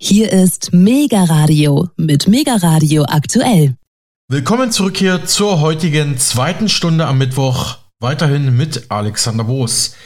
Hier ist Mega Radio mit Mega Radio aktuell. Willkommen zurück hier zur heutigen zweiten Stunde am Mittwoch. Weiterhin mit Alexander Boos.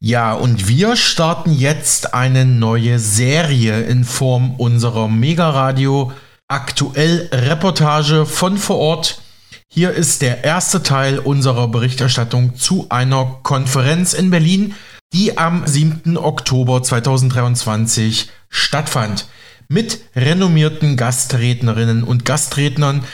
Ja, und wir starten jetzt eine neue Serie in Form unserer Mega Radio aktuell Reportage von vor Ort. Hier ist der erste Teil unserer Berichterstattung zu einer Konferenz in Berlin, die am 7. Oktober 2023 stattfand. Mit renommierten Gastrednerinnen und Gastrednern,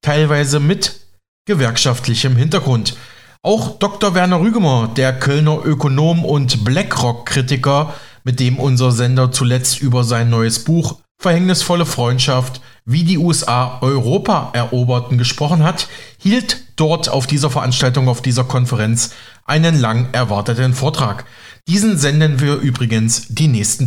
teilweise mit gewerkschaftlichem Hintergrund. Auch Dr. Werner Rügemer, der Kölner Ökonom und BlackRock-Kritiker, mit dem unser Sender zuletzt über sein neues Buch Verhängnisvolle Freundschaft, wie die USA Europa eroberten, gesprochen hat, hielt dort auf dieser Veranstaltung, auf dieser Konferenz einen lang erwarteten Vortrag. Diesen senden wir übrigens die nächsten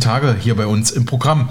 Tage hier bei uns im Programm.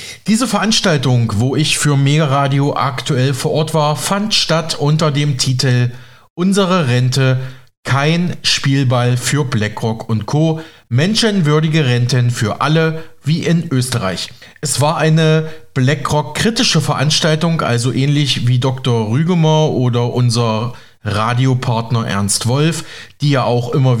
Diese Veranstaltung, wo ich für Mega Radio aktuell vor Ort war, fand statt unter dem Titel Unsere Rente kein Spielball für BlackRock und Co. Menschenwürdige Renten für alle, wie in Österreich. Es war eine BlackRock-kritische Veranstaltung, also ähnlich wie Dr. Rügemer oder unser Radiopartner Ernst Wolf, die ja auch immer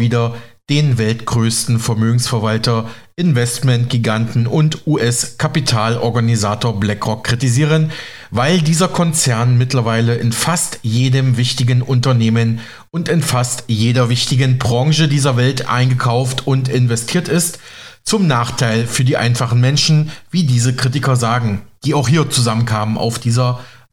wieder den weltgrößten Vermögensverwalter, Investmentgiganten und US-Kapitalorganisator BlackRock kritisieren, weil dieser Konzern mittlerweile in fast jedem wichtigen Unternehmen und in fast jeder wichtigen Branche dieser Welt eingekauft und investiert ist, zum Nachteil für die einfachen Menschen, wie diese Kritiker sagen, die auch hier zusammenkamen auf dieser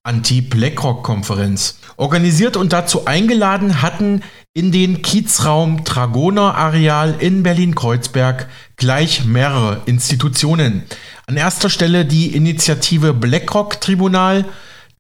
Anti-BlackRock-Konferenz. Organisiert und dazu eingeladen hatten in den Kiezraum Dragoner Areal in Berlin-Kreuzberg gleich mehrere Institutionen. An erster Stelle die Initiative BlackRock Tribunal,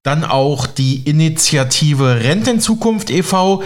dann auch die Initiative Rentenzukunft e.V.,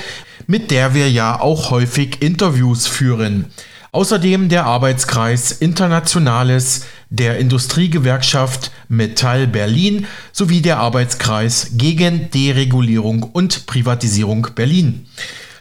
mit der wir ja auch häufig Interviews führen. Außerdem der Arbeitskreis Internationales der Industriegewerkschaft Metall Berlin sowie der Arbeitskreis gegen Deregulierung und Privatisierung Berlin.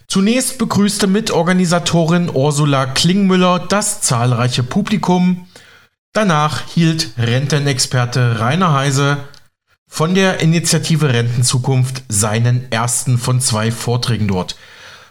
Zunächst begrüßte Mitorganisatorin Ursula Klingmüller das zahlreiche Publikum. Danach hielt Rentenexperte Rainer Heise von der Initiative Rentenzukunft seinen ersten von zwei Vorträgen dort.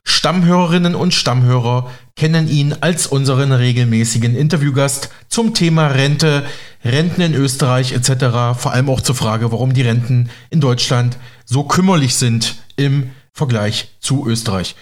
Stammhörerinnen und Stammhörer kennen ihn als unseren regelmäßigen Interviewgast zum Thema Rente, Renten in Österreich etc. Vor allem auch zur Frage, warum die Renten in Deutschland so kümmerlich sind im Vergleich zu Österreich.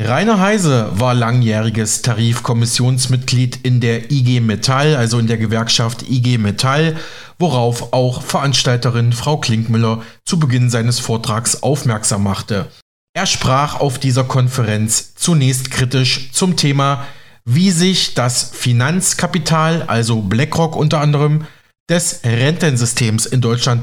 Rainer Heise war langjähriges Tarifkommissionsmitglied in der IG Metall, also in der Gewerkschaft IG Metall, worauf auch Veranstalterin Frau Klinkmüller zu Beginn seines Vortrags aufmerksam machte. Er sprach auf dieser Konferenz zunächst kritisch zum Thema, wie sich das Finanzkapital, also BlackRock unter anderem, des Rentensystems in Deutschland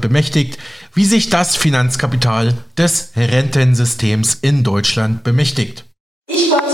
bemächtigt, wie sich das Finanzkapital des Rentensystems in Deutschland bemächtigt. Ich konzentriere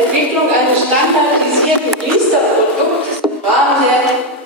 Entwicklung eines standardisierten Riester-Produktes im Rahmen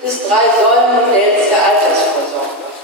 des Drei-Säulen-Modells der Altersvorsorge.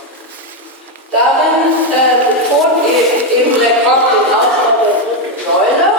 Darin äh, betont eben BlackRock den Ausbau der dritten Säule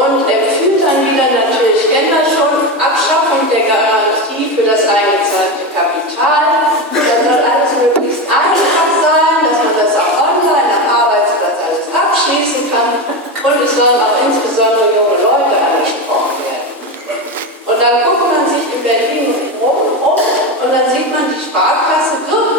und empfiehlt dann wieder, natürlich das schon, Abschaffung der Garantie für das eingezahlte Kapital.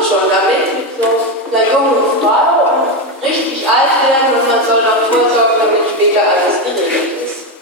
Schon damit, mit so einer jungen Frau richtig alt werden und man soll dann vorsorgen, damit später alles geregelt ist.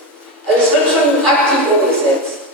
Also es wird schon aktiv umgesetzt.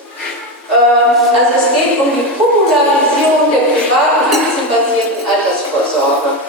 Ähm, also es geht um die Popularisierung der privaten aktienbasierten Altersvorsorge.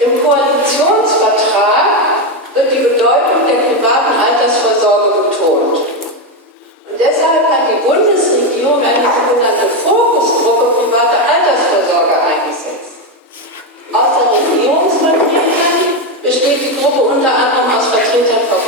Im Koalitionsvertrag wird die Bedeutung der privaten Altersvorsorge betont. Und deshalb hat die Bundesregierung eine sogenannte Fokusgruppe private Altersvorsorge eingesetzt. Außer Regierungsvertretern besteht die Gruppe unter anderem aus Vertretern von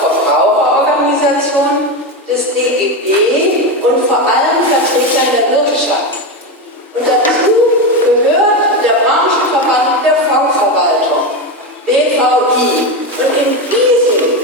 Verbraucherorganisationen, des DGB und vor allem Vertretern der Wirtschaft. Und dazu gehört der Branchenverband der Fondsverwaltung, BVI. Und gefordert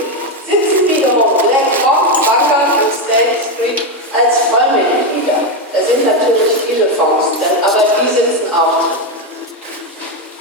Main Street als Vollmitglieder. Da sind natürlich viele Fonds drin, aber die sitzen auch drin.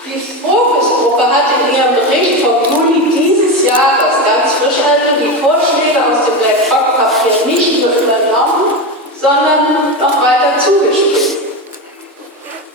Die Focus-Gruppe hat in ihrem Bericht vom Juni dieses Jahres ganz frisch also die Vorschläge aus dem Black Rock Papier nicht nur übernommen, sondern noch weiter zugespitzt.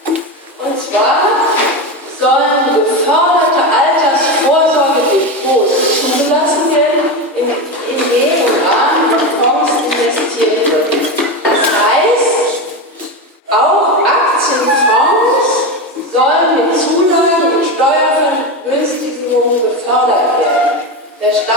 Und zwar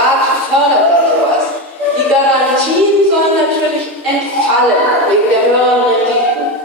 Staat fördert sowas. Die Garantien sollen natürlich entfallen wegen der höheren Renditen.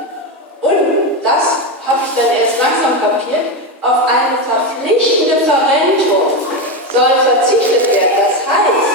Und das habe ich dann erst langsam kapiert, auf eine verpflichtende Verrentung soll verzichtet werden. Das heißt,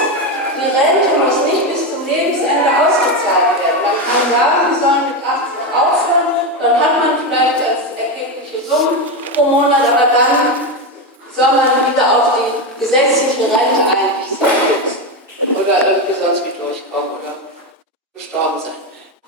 die Rente muss nicht bis zum Lebensende ausgezahlt werden. Man kann sagen, die sollen mit 80 aufhören, dann hat man vielleicht als ergebliche Summen pro Monat, aber dann soll man wieder auf die gesetzliche Rente eigentlich setzen oder irgendwie sonst wie durchkommen oder gestorben sein.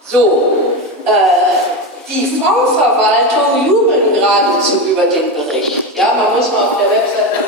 So, äh, die Fondsverwaltung jubeln geradezu über den Bericht. Ja, man muss mal auf der Webseite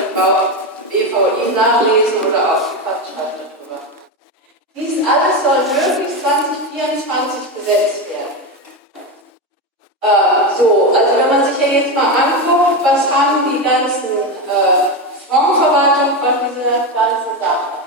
BVI nachlesen oder auf die Fachschrift darüber. Dies alles soll möglichst 2024 gesetzt werden. Äh, so, also wenn man sich ja jetzt mal anguckt, was haben die ganzen äh, Fondsverwaltungen von dieser ganzen Sache?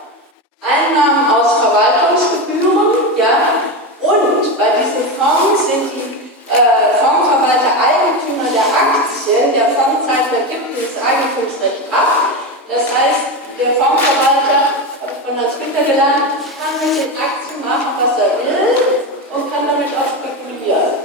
Einnahmen aus Verwaltungsgebühren, ja, und bei diesen Fonds sind die äh, Fondsverwalter Eigentümer der Aktien, der Fondszeichner gibt dieses Eigentumsrecht ab das heißt, der Fondsverwalter, habe ich von Hans Günther gelernt, kann mit den Aktien machen, was er will und kann damit auch spekulieren.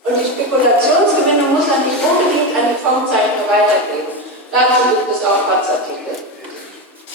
Und die Spekulationsgewinne muss er nicht unbedingt an die Fondszeichner weitergeben. Dazu gibt es auch Platzartikel.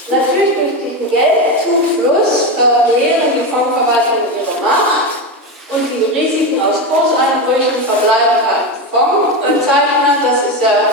Natürlich durch diesen Geldzufluss verlieren die Fondsverwaltungen ihre Macht und die Risiken aus Kurseinbrüchen verbleiben an Fondszeichner. Das ist ja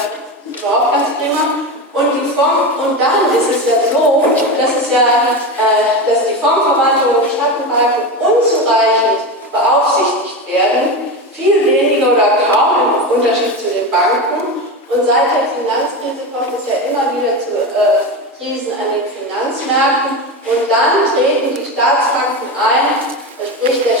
überhaupt ganz prima. Und, die Form, und dann ist es ja so, dass, es ja, äh, dass die Formverwaltung und Schattenbalken unzureichend beaufsichtigt werden, viel weniger oder kaum im Unterschied zu den Banken. Und seit der Finanzkrise kommt es ja immer wieder zu äh, Krisen an den Finanzmärkten. Und dann treten die Staatsbanken ein, sprich der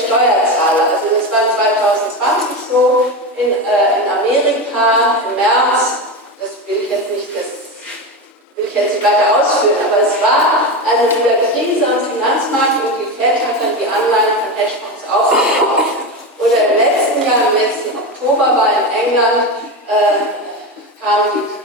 Steuerzahler. Also das war 2020 so in, äh, in Amerika im März. Das will ich jetzt nicht, das will ich jetzt nicht weiter ausführen, aber es war eine wieder Krise am Finanzmarkt und die Fed hat dann die Anleihen von Hedgefonds aufgekauft. Oder im letzten Jahr, im letzten Oktober war in England, äh, die, die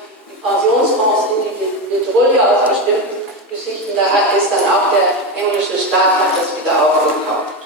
Pensionsfonds in die Petrouille aus bestimmten Geschichten, da ist dann auch der englische Staat hat das wieder aufgekauft.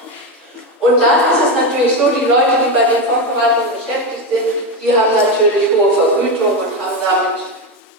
Und dann ist es natürlich so, die Leute, die bei den Fondsverwaltungen beschäftigt sind, die haben natürlich hohe Vergütung und haben damit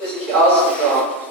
für sich ausgesorgt.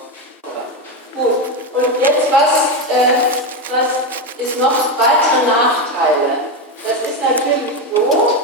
Gut, und jetzt was, äh, was ist noch weitere Nachteile? Das ist natürlich so,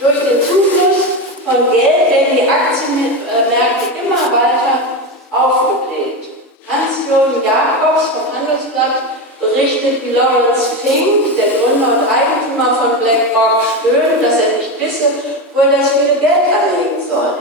durch den Zufluss von Geld werden die Aktienmärkte immer weiter aufgebläht. Hans-Jürgen Jakobs vom Handelsblatt berichtet, wie Lawrence Fink, der Gründer und Eigentümer von BlackRock, stöhnt, dass er nicht wisse, wo er das viele Geld anlegen soll.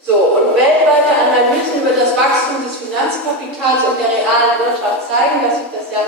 So, und weltweite Analysen über das Wachstum des Finanzkapitals und der realen Wirtschaft zeigen, dass sich das ja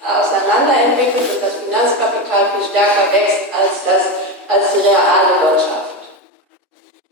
auseinanderentwickelt und das Finanzkapital viel stärker wächst als, das, als die reale Wirtschaft.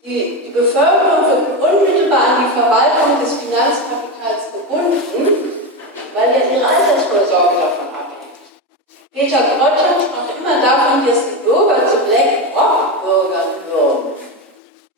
Die, die Bevölkerung wird unmittelbar an die Verwaltung des Finanzkapitals gebunden, weil ja ihre Altersvorsorge davon abhängt. Peter Grotjan sprach immer davon, dass die Bürger zu Black Rock-Bürgern würden.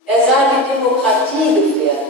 Er sah die Demokratie gefährdet.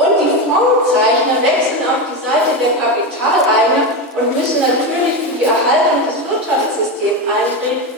Und die Frontzeichner wechseln auf die Seite der Kapitaleigner und müssen natürlich für die Erhaltung des Wirtschaftssystems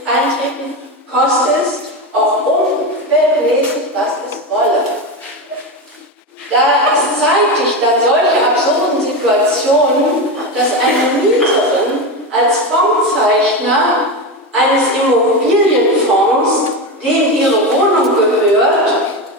eintreten, koste es auch umweltmäßig, was es wolle. Da es zeitigt dann solche absurden Situationen, dass eine Mieterin als Fondszeichner eines Immobilienfonds dem ihre Wohnung gehört,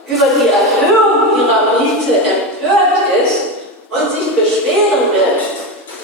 über die Erhöhung ihrer Miete empört ist und sich beschweren will,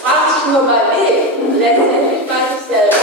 fragt sich nur bei wem, letztendlich bei sich selber.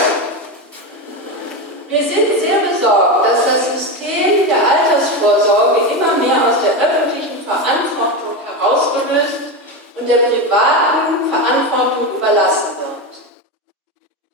Wir sind sehr besorgt, dass das System der Altersvorsorge immer mehr aus der öffentlichen Verantwortung herausgelöst und der privaten Verantwortung überlassen wird.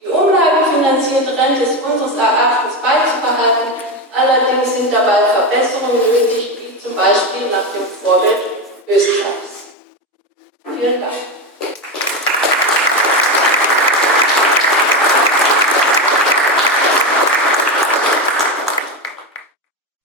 Die umlagefinanzierte Rente ist unseres Erachtens Allerdings sind dabei Verbesserungen nötig, wie zum Beispiel nach dem Vorbild Österreichs. Vielen Dank.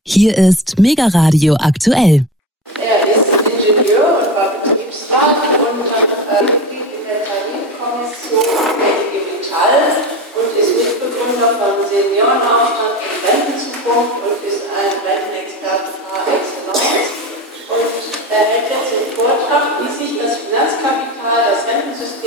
Hier ist Mega Radio aktuell.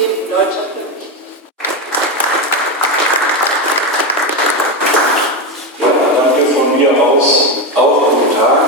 System in Deutschland. Ja, danke von mir aus. Auch guten Tag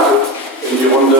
in die Runde.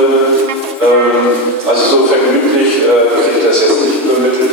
Ähm, also so vergnüglich äh, kriege ich das jetzt nicht übermittelt.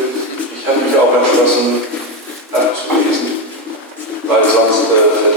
Ich habe mich auch entschlossen abzulesen, weil sonst äh,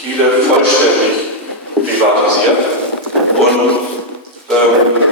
Chile vollständig privatisiert. Und ähm,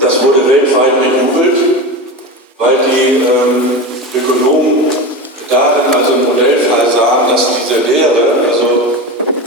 das wurde weltweit bejubelt, weil die ähm, Ökonomen darin also im Modellfall sahen, dass diese Lehre, also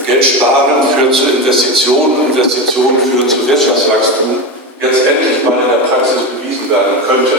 Geld sparen führt zu Investitionen, Investitionen führen zu Wirtschaftswachstum, jetzt endlich mal in der Praxis bewiesen werden könnte.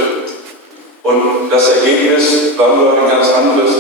Und das Ergebnis war nur ein ganz anderes.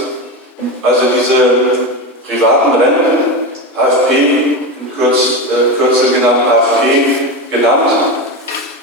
Also diese privaten Renten AFP, in Kürz, äh, Kürzel genannt AFP genannt,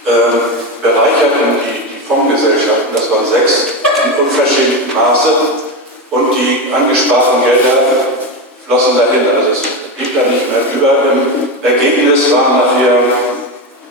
äh, bereicherten die, die Fondsgesellschaften, das waren sechs, in unverschämtem Maße und die angesparten Gelder flossen dahin. Also es blieb da nicht mehr über. Im Ergebnis waren nachher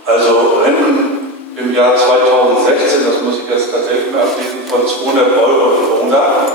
also Renten im Jahr 2016, das muss ich jetzt tatsächlich mal ablesen, von 200 Euro im Monat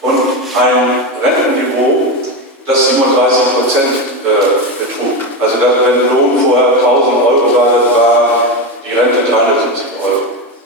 und ein Rentenniveau, das 37 Prozent äh, betrug. Also wenn Lohn vorher 1000 Euro war, dann war die Rente 370 Euro.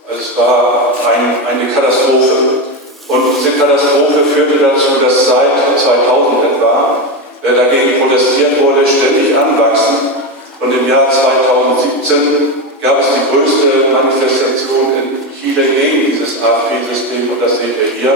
Also es war ein, eine Katastrophe. Und diese Katastrophe führte dazu, dass seit 2000 etwa wer dagegen protestiert wurde, ständig anwachsen. Und im Jahr 2017 gab es die größte Manifestation in Chile gegen dieses AfD-System und das seht ihr hier.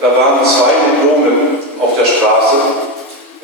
Da waren zwei Millionen auf der Straße.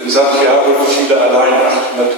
In Santiago, Chile allein 800.000.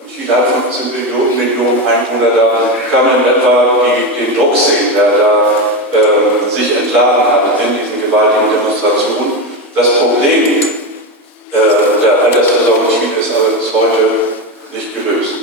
Und Chile hat 15 Millionen, Millionen Einwohner. Da kann man etwa die, den Druck sehen, der da äh, sich entladen hat in diesen gewaltigen Demonstrationen. Das Problem äh, der Altersversorgung Chile ist aber bis heute nicht gelöst.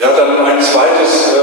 Ja, dann ein zweites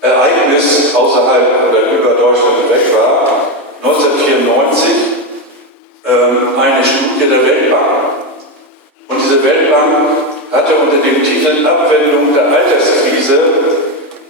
äh, Ereignis außerhalb oder über Deutschland hinweg war 1994 äh, eine Studie der Weltbank. Und diese Weltbank hatte unter dem Titel Abwendung der Alterskrise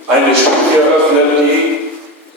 eine Studie eröffnet, die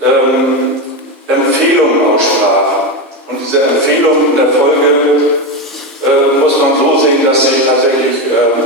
ähm, Empfehlungen aussprach. Und diese Empfehlungen in der Folge äh, muss man so sehen, dass sie tatsächlich ähm,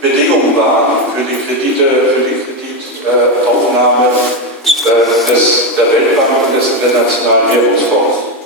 Bedingungen waren für die Kredite, für die Kreditaufnahme äh, des, der Weltbank und des Internationalen Währungsfonds.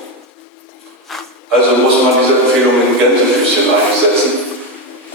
Also muss man diese Empfehlungen in Gänsefüßchen einsetzen.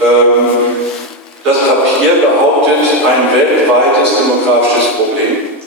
Ähm, das Papier behauptet ein weltweites demografisches Problem,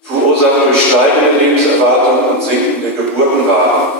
verursacht durch steigende Lebenserwartung und sinkende Geburtenraten.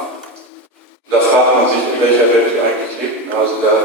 Da fragt man sich, in welcher Welt wir eigentlich leben. Also der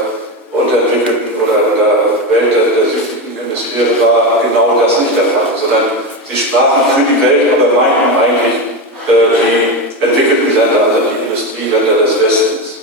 unterentwickelten oder der Welt der, der südlichen Hemisphäre war genau das nicht der Fall, sondern sie sprachen für die Welt, aber meinten eigentlich die entwickelten Länder, also die Industrieländer des Westens.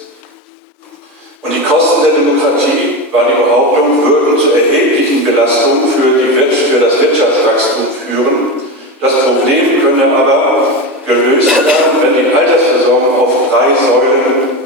Und die Kosten der Demokratie, war die Behauptung, würden zu erheblichen Belastungen für, die, für das Wirtschaftswachstum führen. Das Problem könne aber gelöst werden, wenn die Altersversorgung auf drei Säulen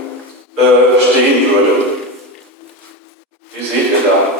äh, stehen würde. Wie seht ihr da?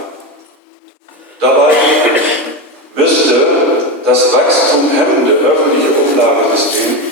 Dabei müsste das Wachstum hemmende öffentliche Umlagesystem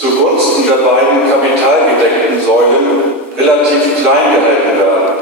zugunsten der beiden kapitalgedeckten Säulen relativ klein gehalten werden.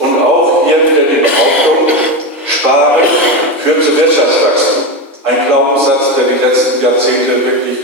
Und auch hier wieder die Behauptung, Sparen führt zu Wirtschaftswachstum. Ein Glaubenssatz, der die letzten Jahrzehnte wirklich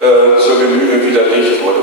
äh, zur Genüge widerlegt wurde.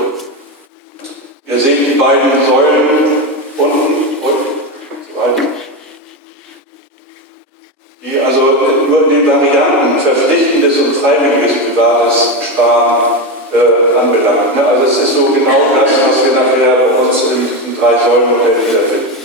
Wir sehen die beiden Säulen unten, unten, so weit, die also nur in den Varianten verpflichtendes und freiwilliges privates Sparen äh, anbelangt. Ne? Also es ist so genau das, was wir nachher bei uns in diesem Drei-Säulen-Modell wiederfinden.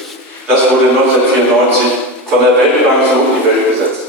Das wurde 1994 von der Weltbank so in die Welt gesetzt.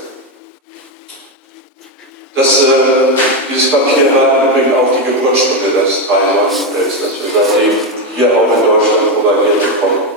Das, äh, dieses Papier war übrigens auch die Geburtsstunde des Drei-Säulen-Modells, das wir seitdem hier auch in Deutschland propagiert bekommen.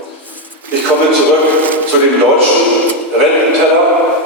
Ich komme zurück zu dem deutschen Rententeller.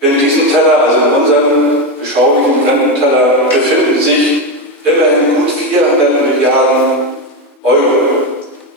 In diesem Teller, also in unserem beschaulichen Rententeller, befinden sich immerhin gut 400 Milliarden Euro,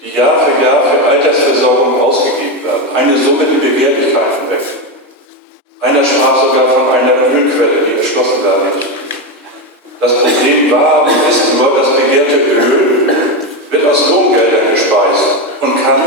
die Jahr für Jahr für Altersversorgung ausgegeben werden. Eine Summe, die Begehrlichkeiten weckt. Einer sprach sogar von einer Ölquelle, die erschlossen werden muss. Das Problem war und ist nur, das begehrte Öl wird aus Lohngeldern gespeist und kann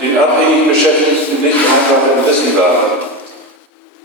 den abhängig Beschäftigten nicht einfach entrissen werden.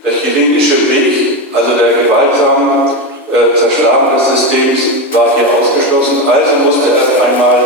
Der chilenische Weg, also der gewaltsame äh, Zerschlagen des Systems war hier ausgeschlossen, also musste erst einmal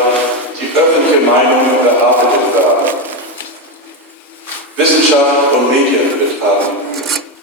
die öffentliche Meinung bearbeitet werden. Wissenschaft und Medien wird haben.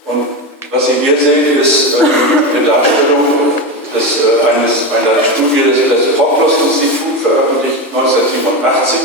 Und was Sie hier sehen, ist äh, eine Darstellung des, äh, eines, einer Studie des, des Prognos-Instituts veröffentlicht 1987.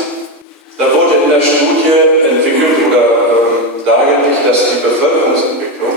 Da wurde in der Studie entwickelt oder ähm, dargelegt, dass die Bevölkerungsentwicklung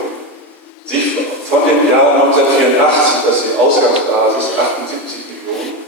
sich von dem Jahr 1984, das ist die Ausgangsbasis, 78 Millionen,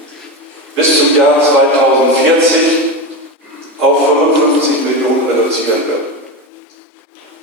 bis zum Jahr 2040 auf 55 Millionen reduzieren wird.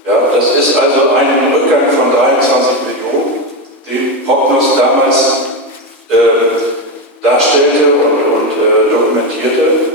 Ja, das ist also ein Rückgang von 23 Millionen, den Prognos damals äh, darstellte und, und äh, dokumentierte.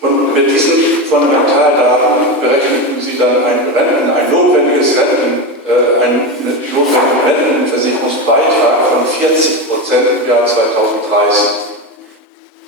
Und mit diesen Fundamentaldaten berechneten sie dann ein Renten, ein notwendiges Renten, äh, einen notwendigen Rentenversicherungsbeitrag von 40 Prozent im Jahr 2030.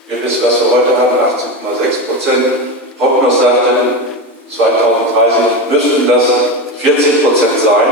Wir wissen, was wir heute haben, 18,6 Prozent. Prognos sagte, 2030 müssten das 40 Prozent sein.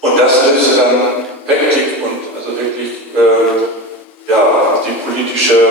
Und das löste dann Hektik und also wirklich äh, ja, die politische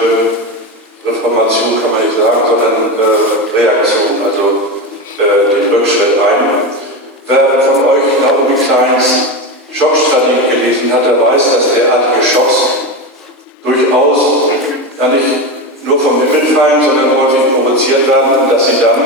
Reformation kann man nicht sagen, sondern äh, Reaktion, also äh, den Rückschritt ein. Wer von euch Naomi Kleins Schockstrategie gelesen hat, der weiß, dass derartige Schocks durchaus ja nicht nur vom Himmel fallen, sondern häufig provoziert werden und dass sie dann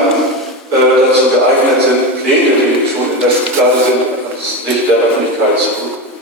äh, dazu geeignet sind, Pläne, die schon in der Schublade sind, ans Licht der Öffentlichkeit zu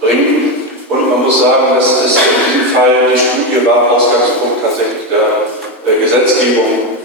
bringen. Und man muss sagen, dass es in diesem Fall die Studie war Ausgangspunkt tatsächlich der der Gesetzgebung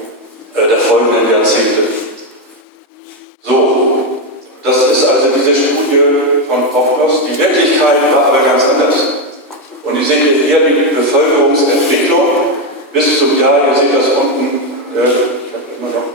äh, der folgenden Jahrzehnte. So, das ist also diese Studie von Poplos. Die Wirklichkeit war aber ganz anders. Und ich sehe hier die Bevölkerungsentwicklung bis zum Jahr, ihr seht das unten, äh, ich habe immer noch,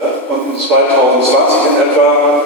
ja, unten 2020 in etwa,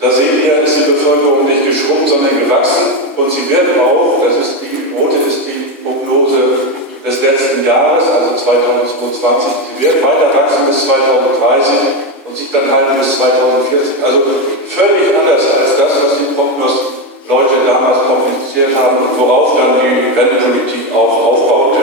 da sehen wir, ist die Bevölkerung nicht geschrumpft, sondern gewachsen. Und sie wird auch, das ist die rote ist die Prognose des letzten Jahres, also 2022, sie wird weiter wachsen bis 2030 und sich dann halten bis 2040. Also völlig anders als das, was die Prognos-Leute damals kommuniziert haben und worauf dann die Rentenpolitik auch aufbaute.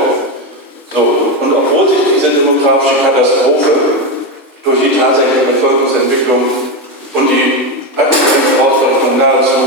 So, und obwohl sich diese demografische Katastrophe durch die tatsächliche Bevölkerungsentwicklung und die Aktivitätsausrichtung nahezu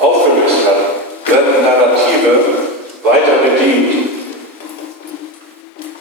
aufgelöst hat, werden Narrative weiter bedient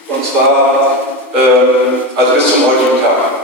und zwar ähm, also bis zum heutigen Tag.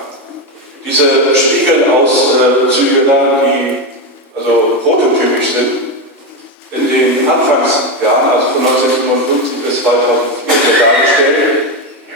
Diese Spiegelauszüge da, die also prototypisch sind, in den Anfangsjahren, also von 1955 bis 2004 dargestellt,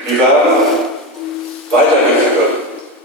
die werden weitergeführt.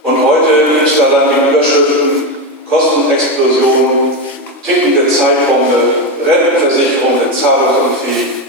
Und heute es da dann die Überschriften Kostenexplosion, tickende Zeitbombe, Rentenversicherung, zahlungsunfähig,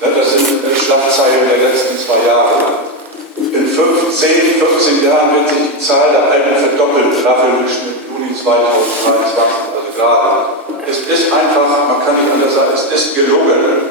das sind Schlagzeilen der letzten zwei Jahre. In 15, 15 Jahren wird sich die Zahl der Alten verdoppelt, Raffelwischen im Juni 2023, also gerade. Es ist einfach, man kann nicht anders sagen, es ist gelogen.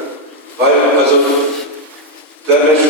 Weil, also, der Mensch,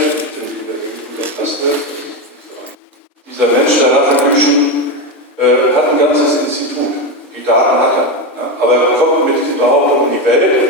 dieser Mensch, der Raffelwischen, äh, hat ein ganzes Institut. Die Daten hat er. Ja? Aber er kommt mit diesen Behauptungen in die Welt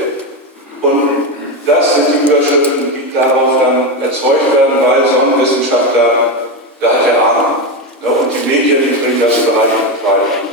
und das sind die Überschriften, darauf dann erzeugt werden, weil so ein Wissenschaftler, da hat er Ahnung. Ne? Und die Medien, die bringen das Bereich weiter.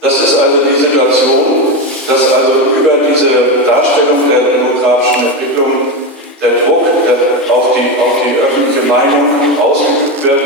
Das ist also die Situation, dass also über diese Darstellung der demografischen Entwicklung der Druck der auf, die, auf die öffentliche Meinung ausgeübt wird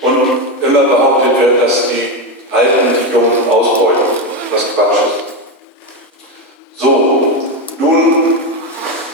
und immer behauptet wird, dass die Alten die Jungen ausbeuten, was Quatsch ist. So, nun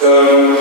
ähm,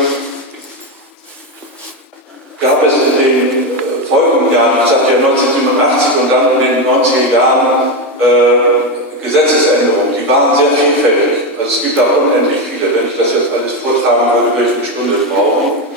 gab es in den äh, folgenden Jahren, ich sagte ja 1987 und dann in den 90er Jahren, äh, Gesetzesänderungen, die waren sehr vielfältig. Also es gibt da unendlich viele. Wenn ich das jetzt alles vortragen würde, würde ich eine Stunde brauchen.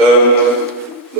Ähm,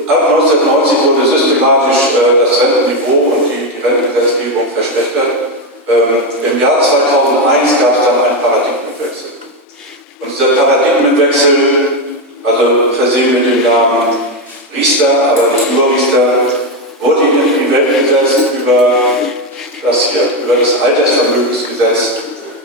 ab 1990 wurde systematisch äh, das Rentenniveau und die, die Rentengesetzgebung verschlechtert. Ähm, Im Jahr 2001 gab es dann einen Paradigmenwechsel. Und dieser Paradigmenwechsel, also versehen mit dem Namen Riester, aber nicht nur Riester, wurde in die Welt gesetzt über das hier, über das Altersvermögensgesetz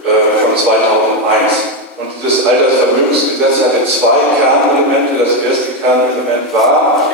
äh, von 2001. Und dieses Altersvermögensgesetz hatte zwei Kernelemente. Das erste Kernelement war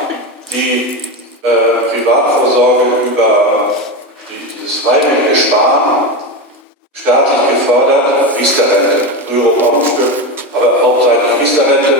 die äh, Privatvorsorge über die, dieses freiwillige Sparen, staatlich gefördert, Riester-Rente, frühere Baumstück, Riester-Rente.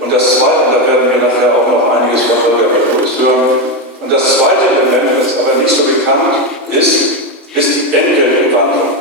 Und das zweite, und da werden wir nachher auch noch einiges von Bürger Michaelis hören. Und das zweite Element, das aber nicht so bekannt ist, ist die Entgeltumwandlung.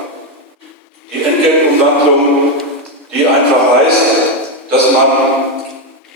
Die Entgeltumwandlung, die einfach heißt, dass man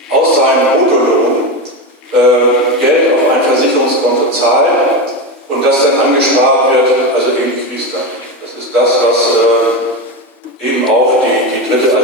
aus seinem Bruttolohn äh, Geld auf ein Versicherungskonto zahlt und das dann angespart wird, also ähnlich wie es dann. Das ist das, was äh,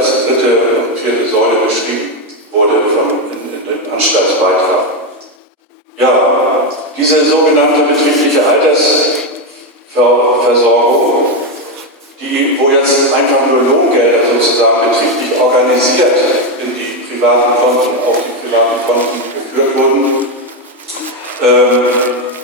als dritte und vierte Säule beschrieben wurde von, in, in dem Anstaltsbeitrag. Ja, diese sogenannte betriebliche Altersversorgung, die, wo jetzt einfach nur Lohngelder sozusagen betrieblich organisiert in die privaten Konten, auf die privaten Konten geführt wurden, äh,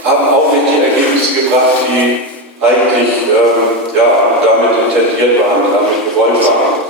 haben auch nicht die Ergebnisse gebracht, die eigentlich äh, ja, damit intendiert waren, damit gewollt waren.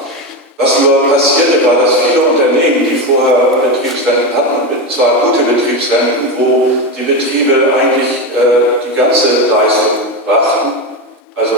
Was nur passierte, war, dass viele Unternehmen, die vorher Betriebsrenten hatten, zwar gute Betriebsrenten, wo die Betriebe eigentlich äh, die ganze Leistung brachten, also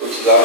sozusagen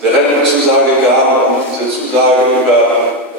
eine Rentenzusage gaben und diese Zusage über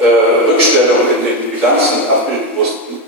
äh, Rückstellung in den Bilanzen abbilden mussten,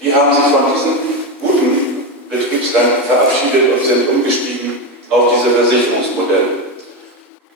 die haben sich von diesen guten Betriebsrenten verabschiedet und sind umgestiegen auf diese Versicherungsmodelle.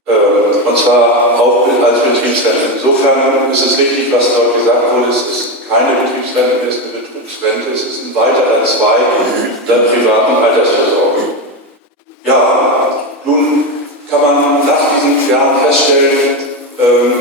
Äh, und zwar auch als Betriebsrente. Insofern ist es richtig, was dort gesagt wurde, es ist keine Betriebsrente, es ist eine Betriebsrente, es ist ein weiterer Zweig der privaten Altersversorgung. Ja, nun kann man nach diesen Jahren feststellen, ähm,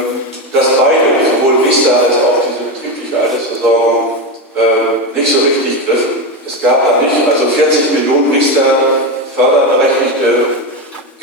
dass beide, sowohl Riester als auch diese betriebliche Altersversorgung, äh, nicht so richtig griffen. Es gab da nicht, also 40 Millionen Riester Förderberechtigte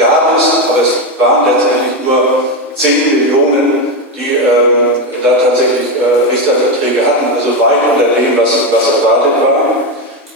gab es, aber es waren letztendlich nur 10 Millionen, die ähm, da tatsächlich äh, Richterverträge hatten, also weit unter dem, was, was erwartet war.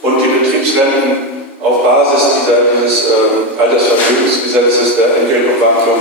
Und die Betriebsrenten auf Basis dieser, dieses äh, Altersvermögensgesetzes der Entgeltumwandlung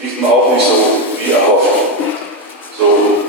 liefen auch nicht so wie erhofft. So.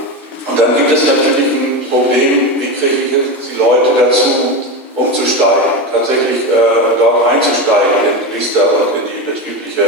Und dann gibt es natürlich ein Problem, wie kriege ich die Leute dazu, umzusteigen, tatsächlich äh, dort einzusteigen in die Riester und in die betriebliche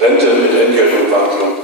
Rente mit Entgeltumwandlung.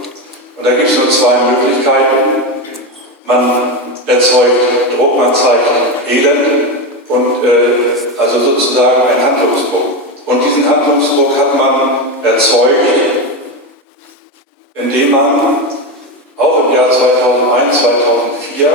Und da gibt es nur zwei Möglichkeiten. Man erzeugt Druck, man zeigt Elend und äh, also sozusagen ein Handlungsdruck. Und diesen Handlungsdruck hat man erzeugt, indem man auch im Jahr 2001, 2004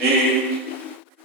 die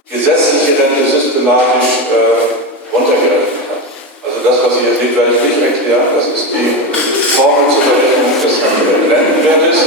gesetzliche Rente systematisch äh, runtergerechnet hat. Also das, was ihr hier seht, werde ich nicht erklären. Das ist die Formel zur Berechnung des Rentenwertes.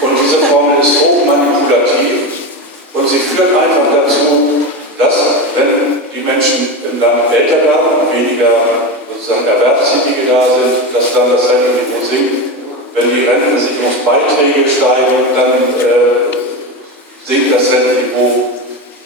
Und diese Formel ist hochmanipulativ und sie führt einfach dazu, dass, wenn die Menschen im Land älter werden und weniger sozusagen Erwerbstätige da sind, dass dann das Rentenniveau sinkt. Wenn die Rentensicherungsbeiträge steigen, dann äh, sinkt das Rentenniveau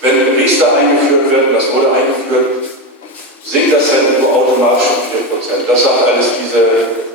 wenn Riester eingeführt wird, und das wurde eingeführt, sinkt das Rentenniveau automatisch um 4%. Das sagt alles diese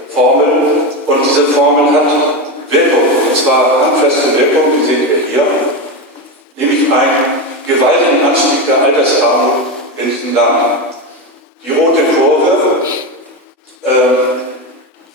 Formel. Und diese Formel hat Wirkung, und zwar handfeste Wirkung, die seht ihr hier, nämlich einen gewaltigen Anstieg der Altersarmut in diesem Land. Die rote Kurve äh,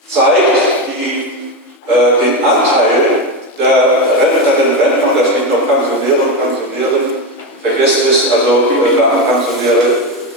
zeigt die, äh, den Anteil der Rentnerinnen und Rentner, das nicht nur Pensionäre und Pensionärinnen, Vergesst es, also eure Pensionäre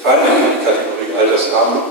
fallen in die Kategorie Altersarmut,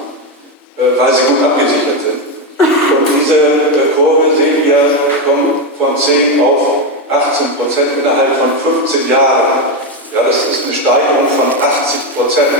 äh, weil sie gut abgesichert sind. Und diese äh, Kurve sehen wir kommt von 10 auf 18 Prozent innerhalb von 15 Jahren. Ja, das ist eine Steigerung von 80 Prozent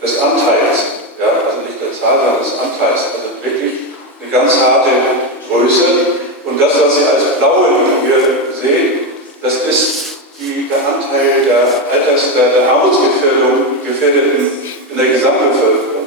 des Anteils. Ja, also nicht der Zahl, sondern des Anteils. Also wirklich eine ganz harte Größe. Und das, was Sie als blaue hier sehen, das ist die, der Anteil der, Alters-, der, der Armutsgefährdung Gefährdeten in der Gesamtbevölkerung.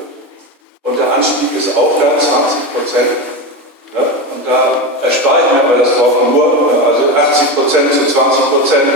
Und der Anstieg ist auch da 20 Prozent. Ja, und da erspare ich mir das Wort nur, also 80 Prozent zu 20 Prozent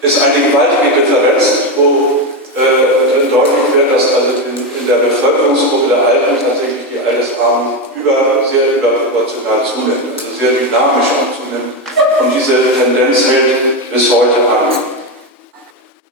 ist eine gewaltige Differenz, wo äh, deutlich wird, dass also in, in, der Bevölkerungsgruppe der Alten tatsächlich die Altersarmut über, sehr überproportional zunimmt, also sehr dynamisch zunimmt. Und diese Tendenz hält bis heute an.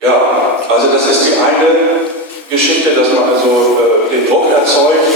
Ja, also das ist die eine Geschichte, dass man also äh, den Druck erzeugt.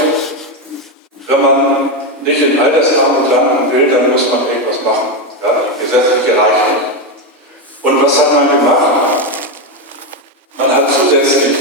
Wenn man nicht in Altersarmut landen will, dann muss man irgendwas machen. Ja, die gesetzliche reicht nicht. Und was hat man gemacht? Man hat zusätzlich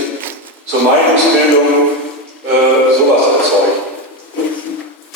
zur Meinungsbildung äh, sowas erzeugt.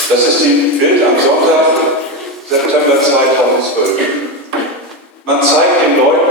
Das ist die Bild am Sonntag, September 2012. Man zeigt den Leuten,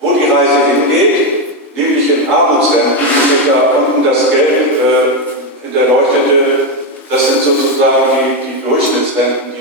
wo die Reise hingeht, nämlich in Armutsländern, wo da unten das Geld äh, in der Leuchtete, das sind sozusagen die, die Durchschnittsrenten,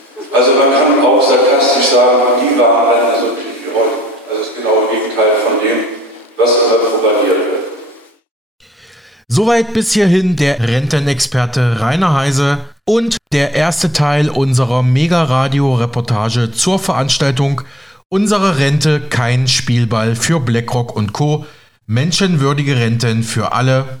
bis hierhin der Rentenexperte Rainer Heise und der erste Teil unserer Mega-Radio-Reportage zur Veranstaltung Unsere Rente kein Spielball für BlackRock und Co. Menschenwürdige Renten für alle,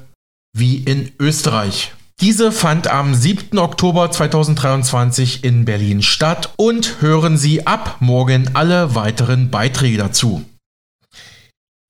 wie in Österreich. Diese fand am 7. Oktober 2023 in Berlin statt und hören Sie ab morgen alle weiteren Beiträge dazu.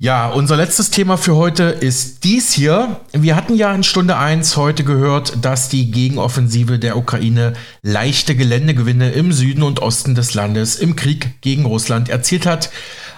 Ja, unser letztes Thema für heute ist dies hier. Wir hatten ja in Stunde 1 heute gehört, dass die Gegenoffensive der Ukraine leichte Geländegewinne im Süden und Osten des Landes im Krieg gegen Russland erzielt hat.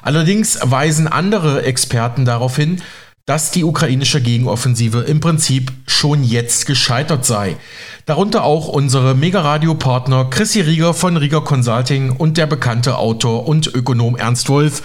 Allerdings weisen andere Experten darauf hin, dass die ukrainische Gegenoffensive im Prinzip schon jetzt gescheitert sei. Darunter auch unsere Mega-Radio-Partner Chrissy Rieger von Rieger Consulting und der bekannte Autor und Ökonom Ernst Wolf,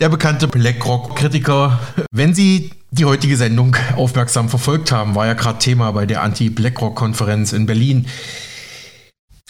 der bekannte BlackRock-Kritiker. Wenn Sie die heutige Sendung aufmerksam verfolgt haben, war ja gerade Thema bei der Anti-BlackRock-Konferenz in Berlin.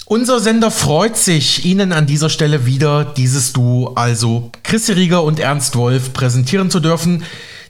Unser Sender freut sich, Ihnen an dieser Stelle wieder dieses Duo, also Chris Rieger und Ernst Wolf, präsentieren zu dürfen.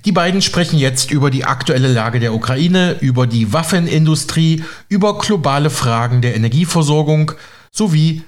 Die beiden sprechen jetzt über die aktuelle Lage der Ukraine, über die Waffenindustrie, über globale Fragen der Energieversorgung sowie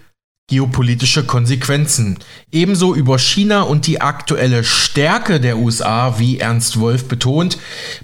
geopolitische Konsequenzen. Ebenso über China und die aktuelle Stärke der USA, wie Ernst Wolf betont.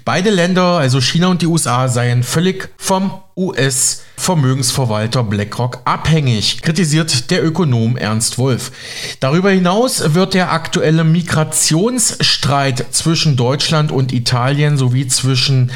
Beide Länder, also China und die USA, seien völlig vom US-Vermögensverwalter BlackRock abhängig, kritisiert der Ökonom Ernst Wolf. Darüber hinaus wird der aktuelle Migrationsstreit zwischen Deutschland und Italien sowie zwischen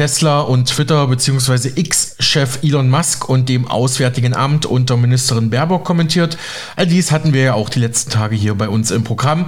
Tesla und Twitter bzw. X-Chef Elon Musk und dem Auswärtigen Amt unter Ministerin Baerbock kommentiert. All dies hatten wir ja auch die letzten Tage hier bei uns im Programm.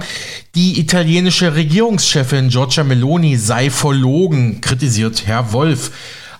Die italienische Regierungschefin Giorgia Meloni sei verlogen, kritisiert Herr Wolf.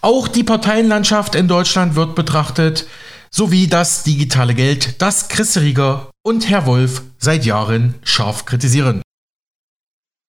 Auch die Parteienlandschaft in Deutschland wird betrachtet, sowie das digitale Geld, das Chris Rieger und Herr Wolf seit Jahren scharf kritisieren.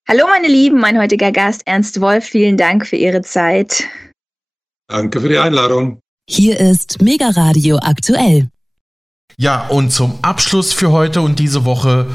Hallo meine Lieben, mein heutiger Gast Ernst Wolf, vielen Dank für Ihre Zeit. Danke für die Einladung. Hier ist Mega Radio aktuell. Ja, und zum Abschluss für heute und diese Woche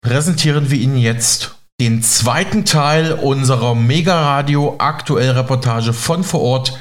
präsentieren wir Ihnen jetzt den zweiten Teil unserer Mega Radio aktuell Reportage von vor Ort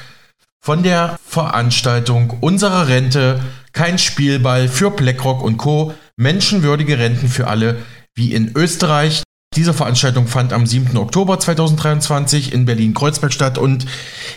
von der Veranstaltung unserer Rente kein Spielball für BlackRock und Co. Menschenwürdige Renten für alle wie in Österreich, diese Veranstaltung fand am 7. Oktober 2023 in Berlin-Kreuzberg statt und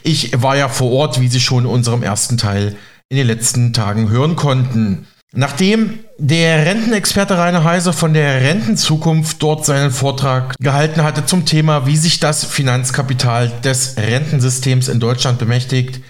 ich war ja vor Ort, wie Sie schon in unserem ersten Teil in den letzten Tagen hören konnten. Nachdem der Rentenexperte Rainer Heiser von der Rentenzukunft dort seinen Vortrag gehalten hatte zum Thema, wie sich das Finanzkapital des Rentensystems in Deutschland bemächtigt,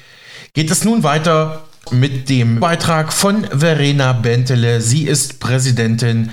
geht es nun weiter mit dem Beitrag von Verena Bentele. Sie ist Präsidentin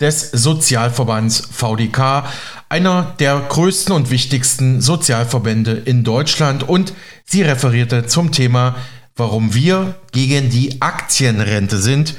des Sozialverbands VDK, einer der größten und wichtigsten Sozialverbände in Deutschland und sie referierte zum Thema, warum wir gegen die Aktienrente sind.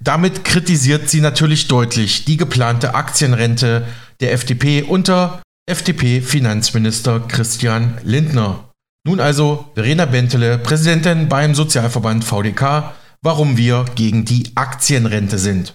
Damit kritisiert sie natürlich deutlich die geplante Aktienrente der FDP unter FDP-Finanzminister Christian Lindner. Nun also Verena Bentele, Präsidentin beim Sozialverband VDK, warum wir gegen die Aktienrente sind.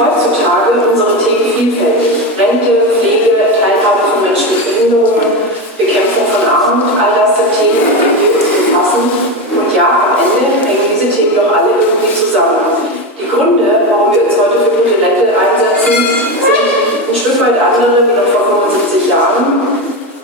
Heutzutage unsere Themen vielfältig. Rente, Pflege, Teilhabe von Menschen mit Behinderungen, Bekämpfung von Armut, all das sind Themen, mit denen wir uns befassen. Und ja, am Ende hängen diese Themen doch alle irgendwie zusammen. Die Gründe, warum wir uns heute für gute Rente einsetzen, sind ein Stück weit andere wie noch vor 75 Jahren.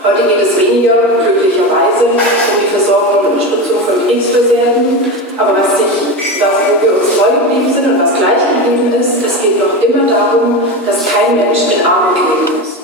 Heute geht es weniger, glücklicherweise, um die Versorgung und Unterstützung von Kriegsversehrten. Aber was, sich, was wir uns treu geblieben sind und was gleich geblieben ist, es geht noch immer darum, dass kein Mensch in Armut leben muss.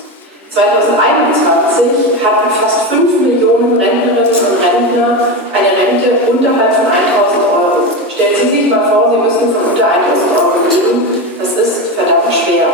2021 hatten fast 5 Millionen Rentnerinnen und Rentner eine Rente unterhalb von 1000 Euro. Stellen Sie sich mal vor, Sie müssen von unter 1000 Euro leben. Das ist verdammt schwer.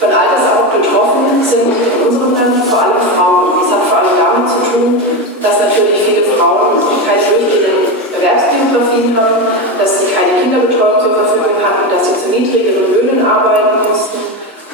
Von Altersarmut betroffen sind in unserem Land vor allem Frauen. Das hat vor allem damit zu tun, dass natürlich viele Frauen keine durchgehenden Erwerbsbiografien haben, dass sie keine Kinderbetreuung zur Verfügung hatten, dass sie zu niedrigeren Löhnen arbeiten mussten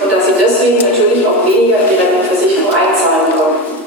und dass sie deswegen natürlich auch weniger in die Rentenversicherung einzahlen konnten.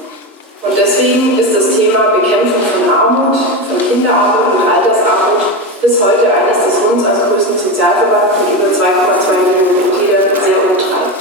Und deswegen ist das Thema Bekämpfung von Armut, von Kinderarmut und Altersarmut bis heute eines des uns als größten Sozialverbands mit über 2,2 Millionen Mitgliedern sehr umtreibt.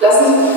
Lassen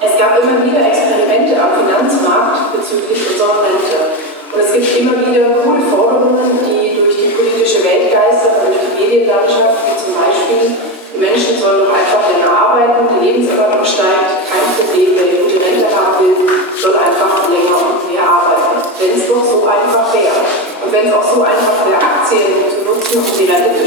es gab immer wieder Experimente am Finanzmarkt bezüglich unserer Rente. Und es gibt immer wieder coole Forderungen, die durch die politische Welt geistern und durch die Medienlandschaft, wie zum Beispiel, die Menschen sollen doch einfach länger arbeiten, die Lebenserwartung steigt, kein Problem, wer die gute Rente haben will, soll einfach länger und mehr arbeiten. Wenn es doch so einfach wäre. Und wenn es auch so einfach wäre, Aktien zu nutzen, um die Rente zu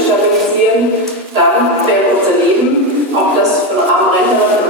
stabilisieren, dann wäre unser Leben auch das von armen Rentnern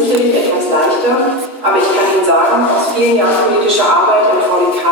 sicherlich etwas leichter. Aber ich kann Ihnen sagen, aus vielen Jahren politischer Arbeit im VDK,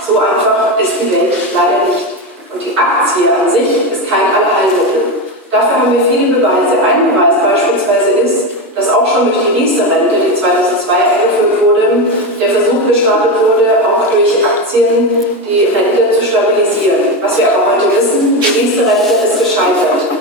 so einfach ist die Welt leider nicht. Und die Aktie an sich ist kein Allheilmittel. Dafür haben wir viele Beweise. Ein Beweis beispielsweise ist, dass auch schon durch die Riester-Rente, die 2002 eingeführt wurde, der Versuch gestartet wurde, auch durch Aktien die Rente zu stabilisieren. Was wir aber heute wissen, die Riester-Rente ist gescheitert.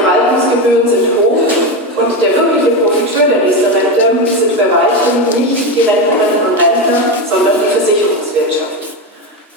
Verwaltungsgebühren sind hoch und der wirkliche Profiteur der Riester-Rente sind bei weitem nicht die Rentnerinnen und Rentner, sondern die Versicherungswirtschaft.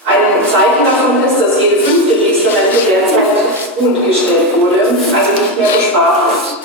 Ein Zeichen davon ist, dass jede fünfte Riester-Rente derzeit gut gestellt wurde, also nicht mehr gespart wird.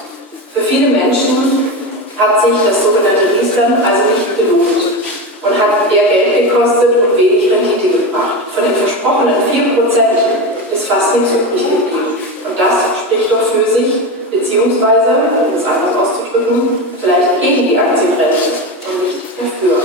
Für viele Menschen hat sich das sogenannte Riestern also nicht gelohnt. und hat eher Geld gekostet und wenig Rendite gebracht. Von den versprochenen 4% ist fast nichts übrig geblieben. Und das spricht doch für sich, beziehungsweise, um es anders auszudrücken, vielleicht gegen die Aktienrente und nicht dafür.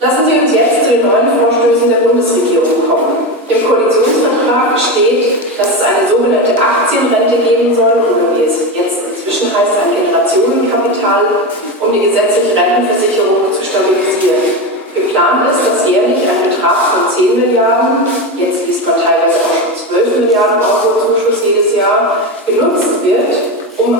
Lassen Sie uns jetzt zu den neuen Vorstößen der Bundesregierung kommen. Im Koalitionsvertrag steht, dass es eine sogenannte Aktienrente geben soll, oder wie es jetzt inzwischen heißt, ein Generationenkapital, um die gesetzliche Rentenversicherung zu stabilisieren. Geplant ist, dass jährlich ein Betrag von 10 Milliarden, jetzt liest man teilweise auch schon 12 Milliarden Euro Zuschuss jedes Jahr, genutzt wird, um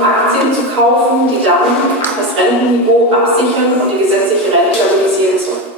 Aktien zu kaufen, die dann das Rentenniveau absichern und die gesetzliche Rente stabilisieren sollen.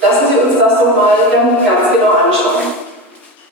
Lassen Sie uns das doch mal ganz genau anschauen.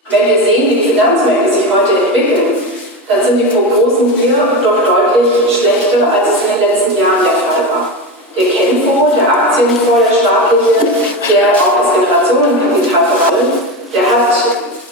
Wenn wir sehen, wie die Finanzmärkte sich heute entwickeln, dann sind die Prognosen hier doch deutlich schlechter, als es in den letzten Jahren der Fall war. Der Kenfonds, der Aktienfonds, der staatliche, der auch das Generationenkapital verwaltet, der hat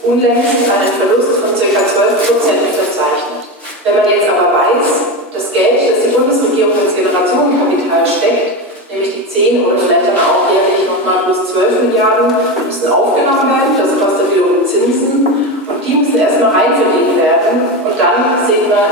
unlängst einen Verlust von ca. 12% verzeichnet. Wenn man jetzt aber weiß, das Geld, das die Bundesregierung ins Generationenkapital steckt, nämlich die 10 oder vielleicht dann auch jährlich nochmal plus 12 Milliarden, müssen aufgenommen werden. Das kostet wiederum Zinsen und die müssen erstmal reinverdient werden. Und dann sehen wir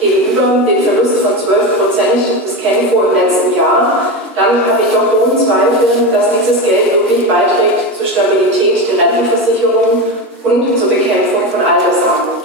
gegenüber den Verlust von 12 Prozent des Kenko im letzten Jahr. Dann habe ich doch ohne Zweifel, dass dieses Geld wirklich beiträgt zur Stabilität der Rentenversicherung und zur Bekämpfung von Altersarmut.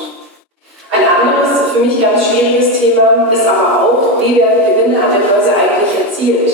Ein anderes, für mich ganz schwieriges Thema ist aber auch, wie werden Gewinne an der Börse eigentlich erzielt?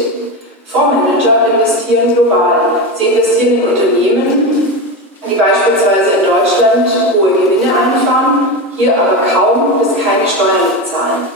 Fondsmanager investieren global. Sie investieren in Unternehmen, die beispielsweise in Deutschland hohe Gewinne einfahren, hier aber kaum bis keine Steuern bezahlen.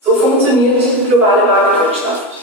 So funktioniert globale Marktwirtschaft.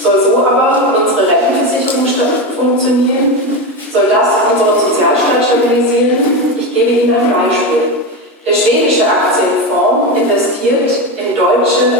Soll so aber unsere Rentenversicherung funktionieren? Soll das unseren Sozialstaat stabilisieren? Ich gebe Ihnen ein Beispiel. Der schwedische Aktienfonds investiert in deutsche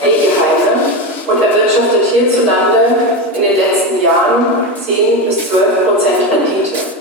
Pflegeheime und erwirtschaftet hierzulande in den letzten Jahren 10 bis 12 Prozent Rendite.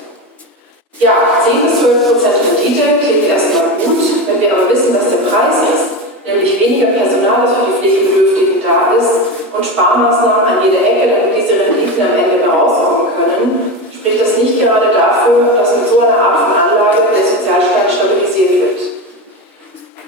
Ja, 10 bis 12 Prozent Rendite klingt erstmal gut, wenn wir aber wissen, was der Preis ist, nämlich weniger Personal, das für die Pflegebedürftigen da ist und Sparmaßnahmen an jeder Ecke, damit diese Renditen am Ende herauskommen können, spricht das nicht gerade dafür, dass mit so einer Art von Anlage der Sozialstaat stabilisiert wird.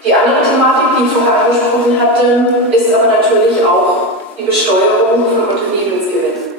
Die andere Thematik, die ich vorher angesprochen hatte, ist aber natürlich auch die Besteuerung von Unternehmensgewinnen.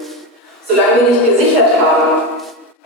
Solange wir nicht gesichert haben,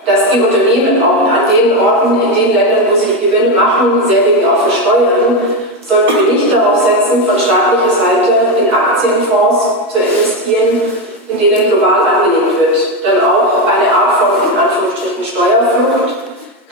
dass die Unternehmen auch an den Orten, in den Ländern, wo sie Gewinne machen, sehr wenig auch versteuern, sollten wir nicht darauf setzen, von staatlicher Seite in Aktienfonds zu investieren, in denen global angelegt wird. Denn auch eine Art von, in Anführungsstrichen, Steuerflucht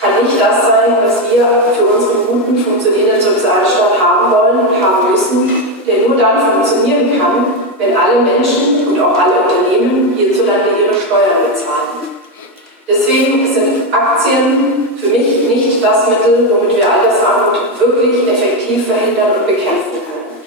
kann nicht das sein, was wir für unseren guten, funktionierenden Sozialstaat haben wollen und haben müssen, der nur dann funktionieren kann, wenn alle Menschen und auch alle Unternehmen hierzulande ihre Steuern bezahlen. Deswegen sind Aktien für mich nicht das Mittel, womit wir Altersarmut wirklich effektiv verhindern und bekämpfen können.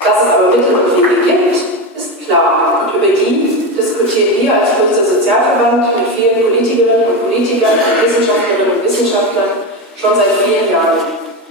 Dass es aber Mittel und Wege gibt, ist klar. Und über die diskutieren wir als Kürzer Sozialverband mit vielen Politikerinnen und Politikern und Wissenschaftlerinnen und Wissenschaftlern schon seit vielen Jahren.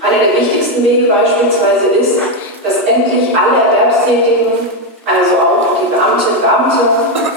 Einer der wichtigsten Wege beispielsweise ist, dass endlich alle Erwerbstätigen also auch die Beamtinnen und Beamte,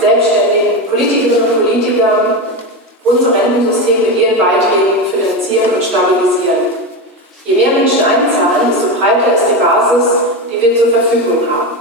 Selbstständigen, Politikerinnen und Politiker, unser Rentensystem mit ihren Beiträgen finanzieren und stabilisieren. Je mehr Menschen einzahlen, desto breiter ist die Basis, die wir zur Verfügung haben.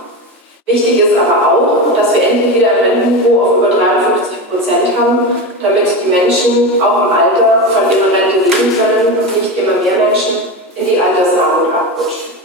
Wichtig ist aber auch, dass wir endlich wieder ein Rentenniveau auf über 53 Prozent haben, damit die Menschen auch im Alter von ihrer Rente leben können und nicht immer mehr Menschen in die Altersarmut abrutschen.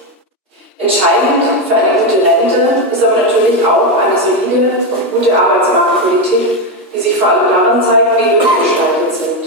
Entscheidend für eine gute Rente ist aber natürlich auch eine solide und gute Arbeitsmarktpolitik, die sich vor allem daran zeigt, wie wir gestaltet sind.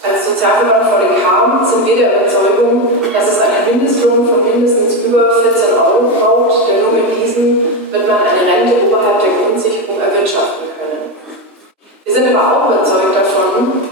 Als Sozialverband vor den KAM sind wir der Überzeugung, dass es einen Mindestlohn von mindestens über 14 Euro braucht, denn nur mit diesen wird man eine Rente oberhalb der Grundsicherung erwirtschaften können. Wir sind aber auch überzeugt davon,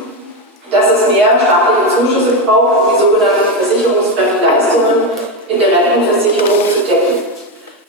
dass es mehr staatliche Zuschüsse braucht, um die sogenannten versicherungsfremden Leistungen in der Rentenversicherung zu decken.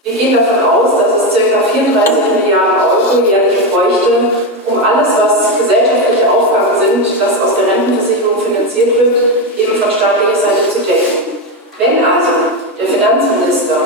Wir gehen davon aus, dass es ca. 34 Milliarden Euro jährlich bräuchte, um alles, was gesellschaftliche Aufgaben sind, das aus der Rentenversicherung finanziert wird, eben von staatlicher Seite zu decken. Wenn also der Finanzminister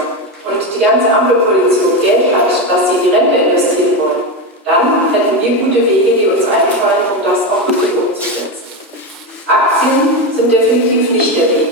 und die ganze Ampelkoalition Geld hat, dass sie in die Rente investieren wollen, dann hätten wir gute Wege, die uns einfallen, um das auch wirklich umzusetzen. Aktien sind definitiv nicht der Weg.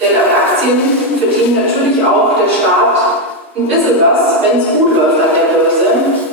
Denn an Aktien verdient natürlich auch der Staat ein bisschen was, wenn es gut läuft an der Börse.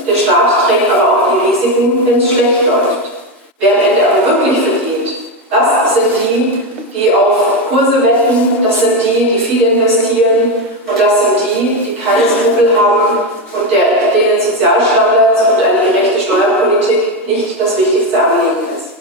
Der Staat trägt aber auch die Risiken, wenn es schlecht läuft. Wer am Ende aber wirklich verdient, das sind die, die auf Kurse wetten, das sind die, die viel investieren und das sind die, die keine Skrupel haben und der, denen Sozialstandards und eine gerechte Steuerpolitik nicht das wichtigste Anliegen ist.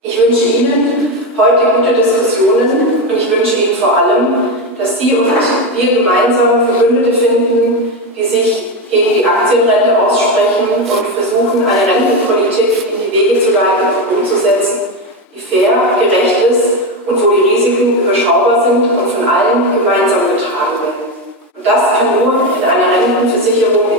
Ich wünsche Ihnen heute gute Diskussionen und ich wünsche Ihnen vor allem, dass Sie und wir gemeinsam Verbündete finden, die sich gegen die Aktienrente aussprechen und versuchen, eine Rentenpolitik in die Wege zu leiten und umzusetzen, die fair, gerecht ist und wo die Risiken überschaubar sind und von allen gemeinsam getragen werden. Und das kann nur in einer Rentenversicherung,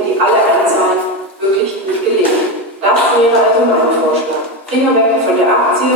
in die alle einzahlen, wirklich gut gelingen. Das wäre also mein Vorschlag. Finger weg von der Aktie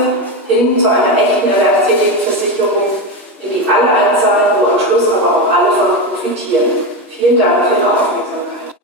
hin zu einer echten erwerbstätigen Versicherung, in die alle einzahlen, wo am Schluss aber auch alle von profitieren. Vielen Dank für Ihre Aufmerksamkeit.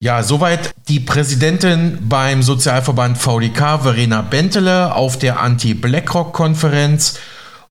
Ja, soweit die Präsidentin beim Sozialverband VDK, Verena Bentele, auf der Anti-BlackRock-Konferenz.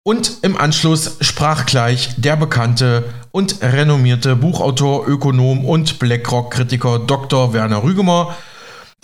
Und im Anschluss sprach gleich der bekannte und renommierte Buchautor, Ökonom und BlackRock-Kritiker Dr. Werner Rügemer.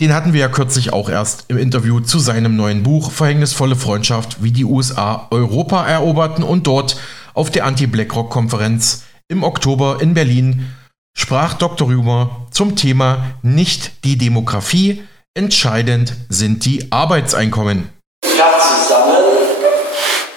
Den hatten wir ja kürzlich auch erst im Interview zu seinem neuen Buch Verhängnisvolle Freundschaft, wie die USA Europa eroberten und dort auf der Anti-BlackRock-Konferenz im Oktober in Berlin sprach Dr. Rügemer zum Thema Nicht die Demografie, entscheidend sind die Arbeitseinkommen. Ja, zusammen,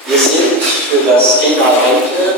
wir sind für das Thema Rente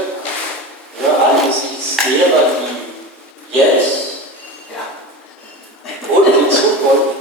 ja, angesichts derer, die jetzt ja, und in Zukunft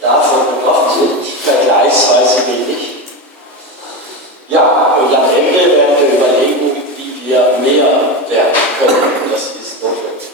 davon betroffen sind, vergleichsweise wenig. Ja, und am Ende werden wir überlegen, wie wir mehr werden können. Das ist notwendig.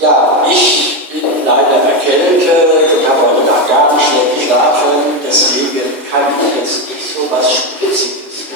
Ja, ich bin leider erkältet und habe heute Nacht gar nicht schlecht geschlafen, deswegen kann ich jetzt nicht so was Spitziges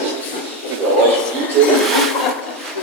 für euch bieten.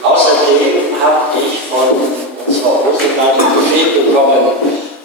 Außerdem habe ich von unserer Rosenland Befehl bekommen,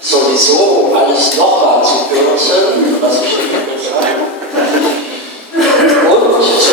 sowieso alles nochmal zu kürzen, was ich nicht habe.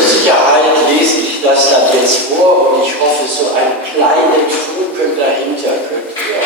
Zur Sicherheit lese ich das dann jetzt vor und ich hoffe, so einen kleinen Funken dahinter könnt ihr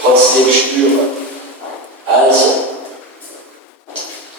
trotzdem spüren. Also,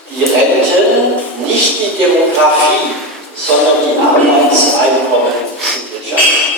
die Renten, nicht die Demografie, sondern die Arbeitseinkommen sind entscheidend.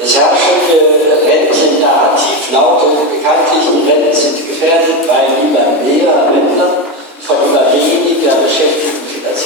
Das herrschende Rentennarrativ lautet bekanntlich, die Renten sind gefährdet, weil immer mehr Rentner von immer weniger Beschäftigten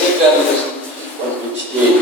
finanziert werden müssen und mit den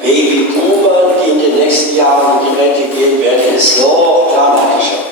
Babyboomern, die in den nächsten Jahren in die Rente gehen werden, es noch dramatischer.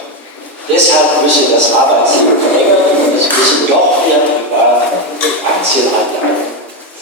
Deshalb müsse das Arbeitsleben verlängern und es müssen noch mehr Privat- und Aktienanlagen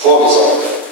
vorgesorgt werden.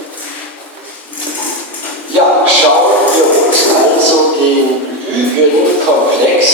Ja, schauen wir uns also den Lügenkomplex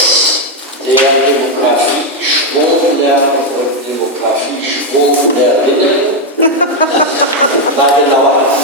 der Demografie-Schwurbler und Demografie-Schwurblerinnen mal genauer.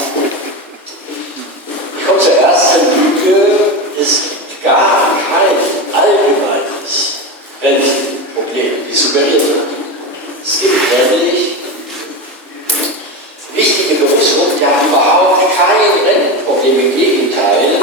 Ich komme zur ersten Lüge. Es gar kein allgemeines Rentenproblem, wie suggeriert wird. Es gibt nämlich wichtige Berufsgruppen, die haben überhaupt kein Rentenproblem. Im Gegenteil,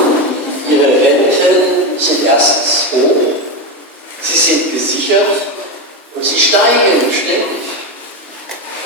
ihre Renten sind erstens hoch, sie sind gesichert und sie steigen ständig.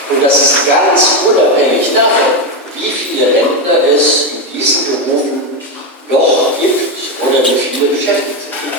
Und das ist ganz unabhängig davon, wie viele Rentner es in diesen Berufen noch gibt oder wie viele beschäftigt sind.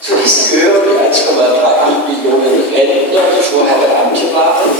Zu diesen gehören die 1,38 Millionen Rentner, die vorher Beamte waren.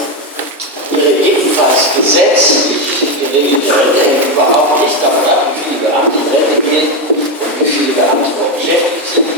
Ihre ebenfalls gesetzlich geregelte Rente hängt überhaupt nicht davon ab, wie viele Beamte in Rente gehen und wie viele Beamte noch beschäftigt sind.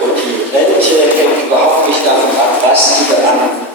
Und die Rente hängt überhaupt nicht davon ab, was die Beamten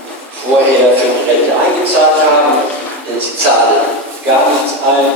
vorher für die Rente eingezahlt haben, denn sie zahlen gar nichts ein.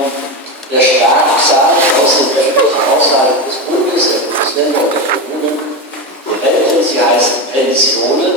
Der Staat zahlt aus den öffentlichen Haushalten des Bundes, der Bundesländer und der Kommunen Renten, sie heißen Pensionen.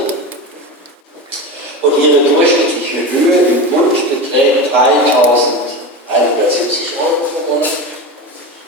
Und ihre durchschnittliche Höhe im Bund beträgt 3.170 Euro pro Monat,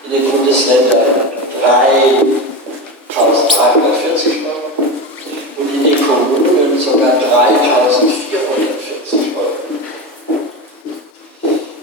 in den Bundesländern 3.340 Euro und in den Kommunen sogar 3440 Euro.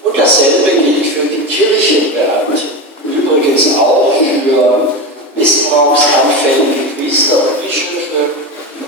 Und dasselbe gilt für die Kirchenbeamten. Übrigens auch für missbrauchsanfällige Priester und Bischöfe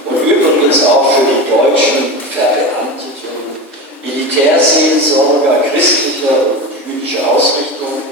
und übrigens auch für die deutschen Verbeamteten, Militärseelsorger christlicher und jüdischer Ausrichtung,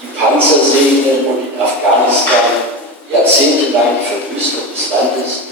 die Panzersehenden und in Afghanistan jahrzehntelang die Verwüstung des Landes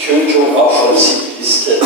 Tötung auch von Zivilisten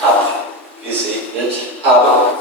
abgesegnet haben.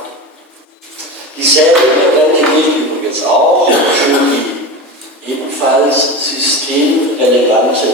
Dieselbe Wende gilt übrigens auch für die ebenfalls systemrelevanten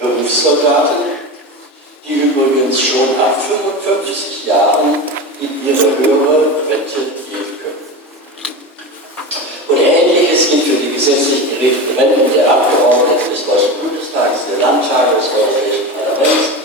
Berufssoldaten, die übrigens schon ab 55 Jahren in ihre höhere Rente gehen können. Und Ähnliches gilt für die gesetzlich geregelten Renten der Abgeordneten Deutschen Bundestags, der Landtag des Europäischen Parlaments,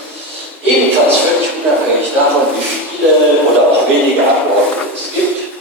ebenfalls völlig unabhängig davon, wie viele oder auch wenige Abgeordnete es gibt.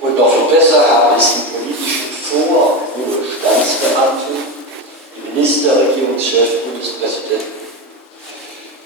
Und noch viel besser haben es die politischen Vor- und Bestandsbeamten, die Minister, Regierungschefs, Bundespräsidenten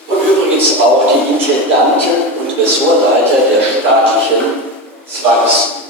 und übrigens auch die Intendanten und Ressortleiter der staatlichen Zwangs-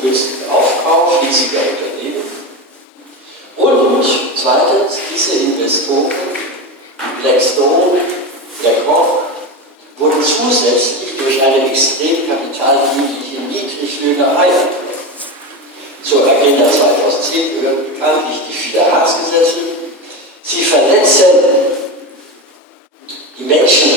Good.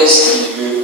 test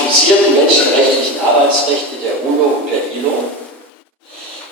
ratifizierten menschenrechtlichen Arbeitsrechte der UNO und der ILO,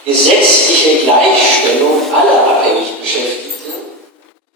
gesetzliche Gleichstellung aller abhängig Beschäftigten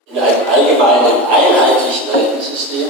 in einem allgemeinen einheitlichen Rentensystem,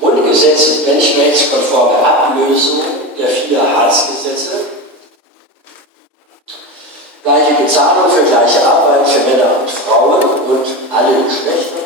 Grundgesetze und menschenrechtskonforme Ablösung der vier Hartz-Gesetze, gleiche Bezahlung für gleiche Arbeit für Männer und Frauen und alle Geschlechter,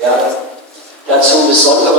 ja, dazu besondere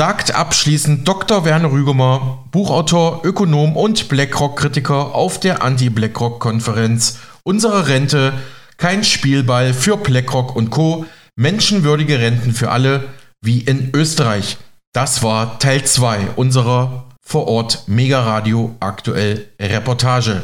sagt abschließend Dr. Werner Rügemer, Buchautor, Ökonom und BlackRock-Kritiker auf der Anti-BlackRock-Konferenz Unsere Rente, kein Spielball für BlackRock und Co., menschenwürdige Renten für alle, wie in Österreich. Das war Teil 2 unserer vor Ort Mega Radio aktuell Reportage.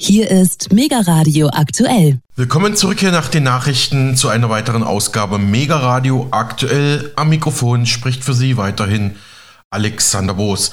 Hier ist Mega Radio aktuell. Willkommen zurück hier nach den Nachrichten zu einer weiteren Ausgabe Mega Radio aktuell. Am Mikrofon spricht für Sie weiterhin Alexander Boos.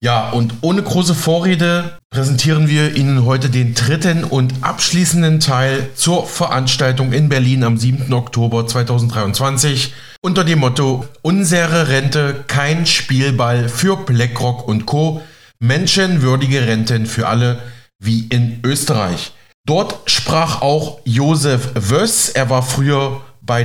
Ja, und ohne große Vorrede präsentieren wir Ihnen heute den dritten und abschließenden Teil zur Veranstaltung in Berlin am 7. Oktober 2023 unter dem Motto Unsere Rente kein Spielball für BlackRock und Co. Menschenwürdige Renten für alle wie in Österreich. Dort sprach auch Josef Wöss. Er war früher bei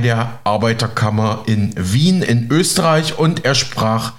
der Arbeiterkammer in Wien in Österreich und er sprach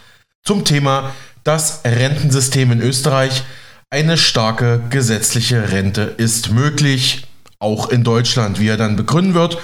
zum Thema das Rentensystem in Österreich. Eine starke gesetzliche Rente ist möglich, auch in Deutschland, wie er dann begründen wird.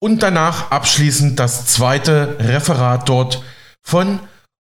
Und danach abschließend das zweite Referat dort von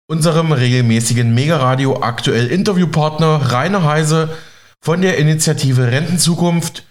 unserem regelmäßigen Mega Radio aktuell Interviewpartner Rainer Heise von der Initiative Rentenzukunft,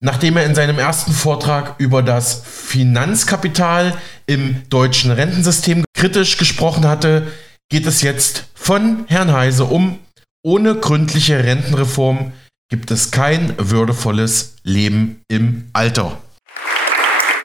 nachdem er in seinem ersten Vortrag über das Finanzkapital im deutschen Rentensystem kritisch gesprochen hatte, geht es jetzt von Herrn Heise um, ohne gründliche Rentenreform gibt es kein würdevolles Leben im Alter.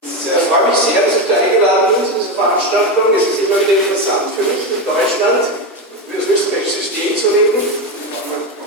Ich freue mich sehr, dass ich da eingeladen bin zu dieser Veranstaltung. Es ist immer wieder interessant für mich in Deutschland über das österreichische System zu reden.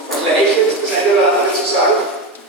Vergleichen eine oder andere zu sagen.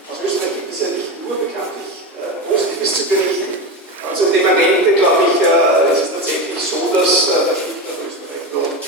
Aus Österreich gibt es ja nicht nur bekanntlich äh, Positives zu berichten. Und zum Thema Rente, glaube ich, äh, ist es tatsächlich so, dass äh, das Schritt nach Österreich lohnt.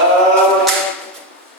Äh,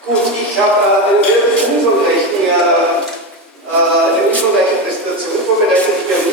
gut, ich habe äh, einen relativ umfangreichen, äh, äh, eine umfangreiche Präsentation vorbereitet. Ich werde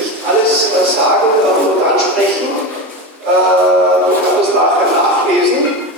äh, sagen und ansprechen. man kann das nachher nachlesen.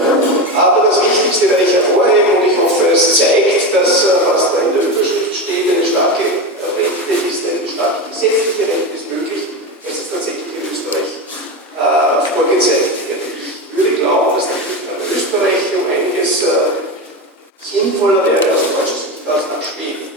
Aber das Wichtigste werde ich hervorheben und ich hoffe, es zeigt, dass was da in der Überschrift steht, eine starke Rente ist, eine starke gesetzliche Rente ist möglich, es tatsächlich in Österreich äh, vorgezeigt wird. Ich würde glauben, dass in Österreich um einiges äh, sinnvoller wäre als deutsche Sicht als nach Schweden.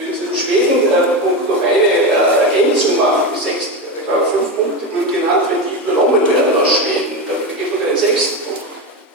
Würde zu dem Schweden-Punkt noch eine äh, Ergänzung machen. Die sechs, ich glaube, fünf Punkte wurden genannt, wenn die übernommen werden aus Schweden. Dann gibt es einen sechsten Punkt.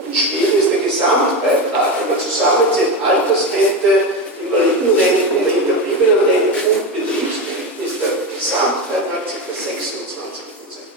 In Schweden ist der Gesamtbeitrag, wenn man zusammenzählt, Altersrente, Invalidenrenten, Hinterbliebenenrenten und Betriebsrenten, ist der Gesamtbeitrag ca. 26 Prozent.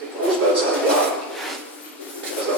Die Großteilzahl ja. Also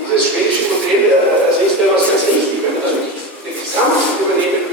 dieses schwedische Modell also ist ja was ganz wichtig, wenn man also den Gesamt übernehmen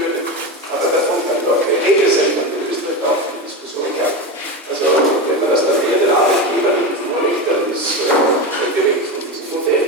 aber davon kann doch keine Regel sein, dann in Österreich auch die Diskussion gehabt. Also wenn man das dann eher den Arbeitgeber nicht vorlegt, dann ist äh, direkt von diesem Modell.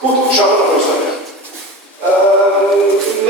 Gut, schauen wir uns an. Ähm, in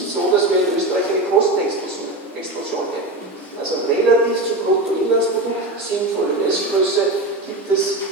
nicht so, dass wir in Österreich eine Kostenexplosion hätten. Also relativ zum Bruttoinlandsprodukt, sinnvolle Messgröße, gibt es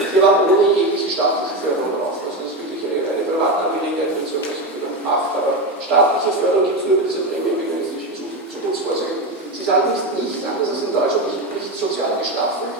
Hier war ohne jegliche staatliche Förderung drauf. Also das ist wirklich eine, eine Privatangelegenheit, eine Versicherung macht. Aber staatliche Förderung gibt es nur über diese prämienbegünstigten Zukunftsvorsorge. Sie ist allerdings nicht anders als in Deutschland nicht, nicht sozial gestaffelt.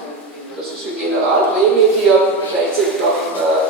Das ist die Generalprämie, die ja gleichzeitig auch, äh,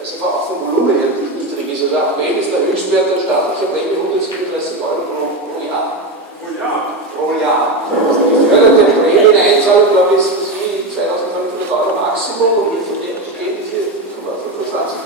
also auch vom Volumen her nicht niedrig ist. Also aktuell ist der Höchstwert der staatlichen Prämie 137 Euro pro, pro Jahr. Pro Jahr? Pro Jahr. Also die förderte Prämieneinzahlung, glaube ich, ist wie 2500 Euro Maximum und von dem gehen 4,25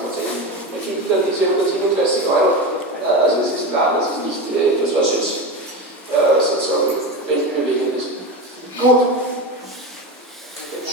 Prozent. ergibt dann diese 137 Euro. Äh, also es ist klar, das ist nicht etwas, was jetzt äh, sozusagen weltbewegend ist. Gut.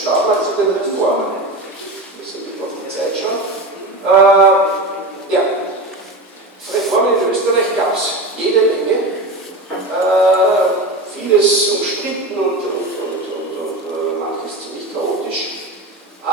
Schauen wir zu den Reformen. Wir sind auf die Zeit schon. Äh, ja, Reformen in Österreich gab es jede Menge. Äh, vieles umstritten und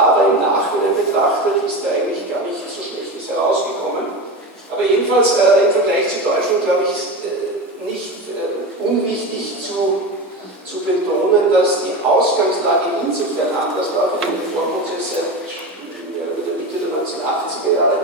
Aber im Nachhinein betrachtet ist da eigentlich gar nicht so Schlechtes herausgekommen. Aber jedenfalls äh, im Vergleich zu Deutschland, glaube ich, äh, nicht äh, unwichtig zu zu betonen, dass die Ausgangslage insofern anders war für den Reformprozess seit der Mitte der 1980er Jahre.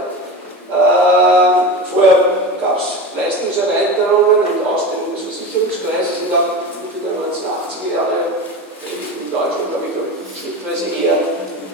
Äh, vorher gab es Leistungserweiterungen und Ausdehnung des Versicherungskreises und ab Mitte der 1980er Jahre in Deutschland, glaube ich, schrittweise eher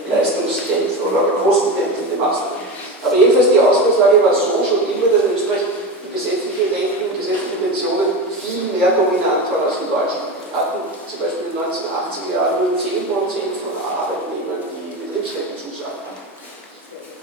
Leistungsdämpfer oder kostendämpfende Maßnahmen. Aber jedenfalls die Ausgangslage war so schon immer, dass in Österreich die gesetzlichen Renten, gesetzliche Pensionen viel mehr dominant waren als in Deutschland hatten zum Beispiel in den 1980er Jahren nur 10% von Arbeitnehmern, die Betriebsrentenzusagen hatten.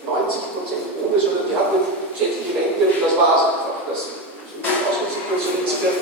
90% ohne, sondern die hatten schätzliche Rente und das war es einfach. Das ist in der Ausgangssituation insofern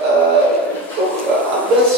äh, doch äh, anders.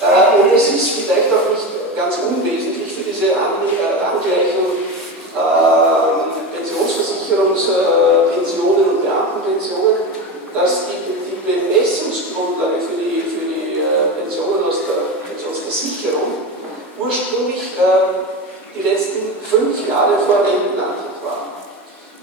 Äh, und es ist vielleicht auch nicht ganz unwesentlich diese An äh, Angleichung äh, Pensionsversicherungspensionen und Beamtenpensionen, dass die, die Bemessungsgrundlage für die, für die Pensionen aus der Pensionsversicherung ursprünglich äh, die letzten fünf Jahre vor Rentenantritt waren.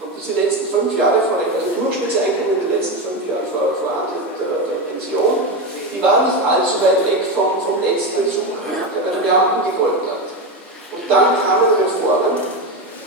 Und diese letzten fünf Jahre vor Rentenantritt, also Durchschnittseinkommen in den letzten fünf Jahren vor, vor Antritt der, der, Pension, die waren nicht allzu weit weg vom, vom letzten Zug, der bei den Beamten gegolten hat. Und dann kamen Reformen,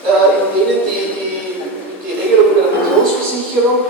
äh, in denen die, die, die Regelung der Pensionsversicherung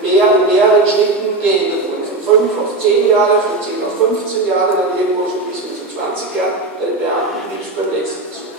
mehr und mehreren Schritten geändert wurde. 5 auf 10 Jahre, von 10 auf 15 Jahre, dann irgendwo so bis zu 20 Jahren, bei den Beamten liegt beim letzten Zug.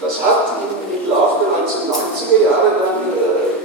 Das hat im, Laufe der 1990er Jahre dann äh,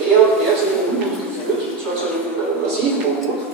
mehr und mehr zu Unmut geführt, zu einem massiven Unmut,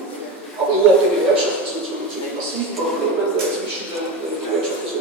auch innerhalb der Gewerkschaft zu, zu, zu massiven Problemen zwischen den, den Gewerkschaften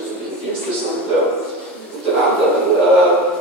Dienstes und, äh, und den anderen äh,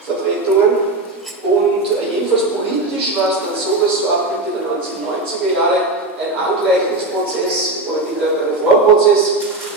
Vertretungen. Und äh, jedenfalls politisch war es dann so, dass so ab Mitte der 1990er Jahre ein Angleichungsprozess oder wieder ein Reformprozess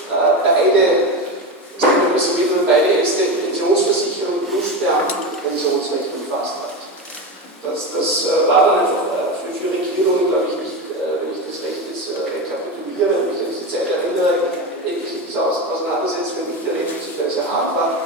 äh, beide, so will, beide erste Pensionsversicherung plus Beamtenpensionsrecht umfasst hat. Das, das war dann für, Regierungen, glaube ich, nicht, wenn ich das recht rekapituliere, wenn ich Geschichtsauseinandersetzung mit der Rechnungsweise hart war.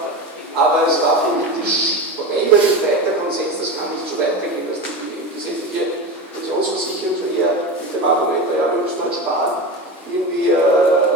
Aber es war politisch relativ weiter Konsens, das kann nicht so weitergehen, dass die gesetzliche Pensionsversicherung für eher mit dem Argument, ja, wir müssen halt sparen, irgendwie äh,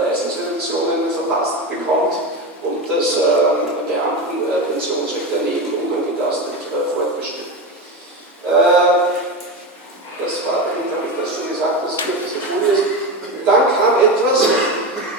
Leistungsreduktionen verpasst bekommt und das ähm, äh, Beamtenpensionsrecht äh, daneben unangetastet äh, fortbesteht. das war, damit habe ich das schon gesagt, dass das so gut ist. Dann kam etwas,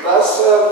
was, ähm,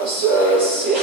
was äh, sehr,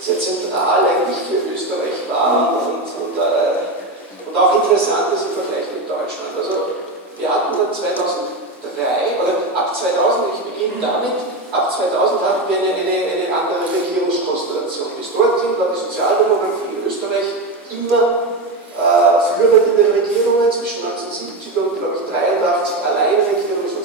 sehr zentral eigentlich für Österreich war mhm. und, und, äh, und auch interessant ist im Vergleich mit Deutschland. Also wir hatten dann 2003 oder ab 2000, ich beginne damit, ab 2000 hatten wir eine, eine, eine andere Regierungskonstellation. Bis dorthin war die Sozialdemokratie in Österreich immer äh, führend in den Regierungen zwischen 1970 und, 1983 allein 1983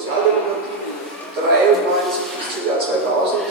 Sozialdemokratie 1993 bis zum Jahr 2000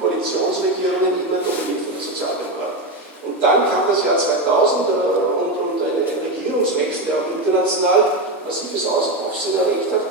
Koalitionsregierungen immer dominiert von den Sozialdemokraten. Und dann kam das Jahr 2000 äh, und, und ein, ein Regierungswechsel, der auch international massives Aufsehen erregt hat.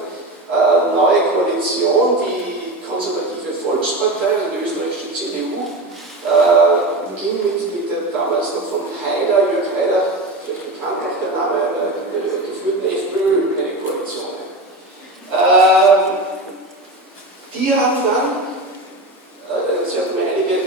Äh, neue Koalition, die konservative Volkspartei, die österreichische CDU, äh, ging mit, mit dem damals noch von Haider, Jörg Haider, vielleicht bekannt auch der Name, äh, geführten FPÖ eine Koalition. Äh, die haben dann, äh, sie haben einige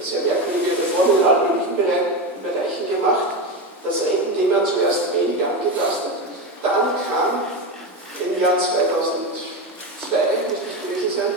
sehr merkwürdige Reformen in allen möglichen Bereichen gemacht, das Rententhema zuerst wenig angetastet. Dann kam im Jahr 2002, müsste ich gewesen sein,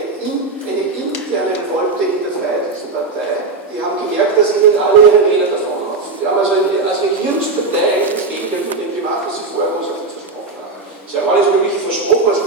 ein in, eine interne Revolte in der Freiheitlichen Partei. Die haben gemerkt, dass ihnen alle ihre Wähler davonlaufen. Die haben also eine, als Regierungspartei eigentlich das Gegenteil von dem gemacht, was sie vorher großartig versprochen haben. Sie haben alles Mögliche versprochen, was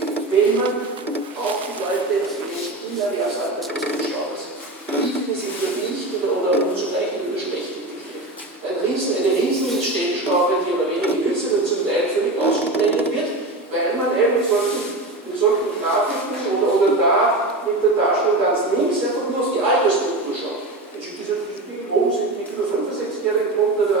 solchen Grafiken oder, oder da mit der Darstellung ganz links einfach nur auf die Altersstruktur schauen. Jetzt gibt es Mensch, diese Spiegel sind die über 65-Jährigen drunter, da,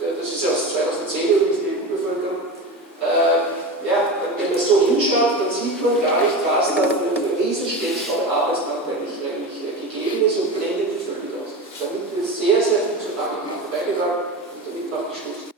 das ist ja aus 2010 übrigens die EU-Bevölkerung. Äh, ja, wenn man so hinschaut, dann sieht man gar nicht, was da für ein Riesenstück von Arbeitsmarkt eigentlich, eigentlich äh, gegeben ist und blendet die völlig aus. Damit wird sehr, sehr viel zu machen. Wobei gesagt, damit macht die Schluss.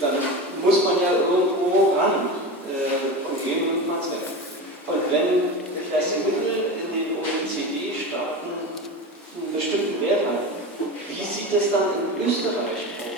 dann muss man ja irgendwo ran. Äh, und wem nimmt man es weg? Und wenn das Mittel in den OECD-Staaten einen bestimmten Wert haben, wie sieht es dann in Österreich aus?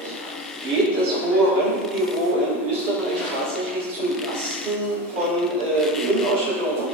Geht das hohe Röntgenniveau in Österreich tatsächlich zu Lasten von äh, Gewinnausschüttungen?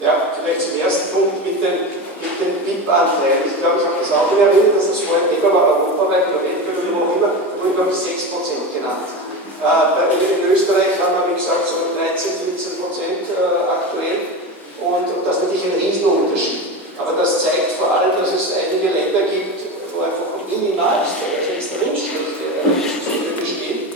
Ja, vielleicht zum ersten Punkt mit den, mit den BIP-Anteilen. Ich glaube, ich habe das auch wieder erwähnt, dass das vorhin nicht, war.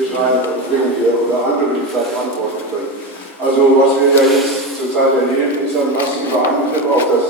Mit reinbringen hier oder andere, vielleicht antworten können. Also was wir ja jetzt zurzeit erleben, ist ein massiver Angriff auf, das,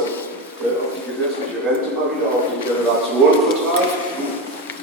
äh, auf die gesetzliche Rente mal wieder, auf den Generationenvertrag.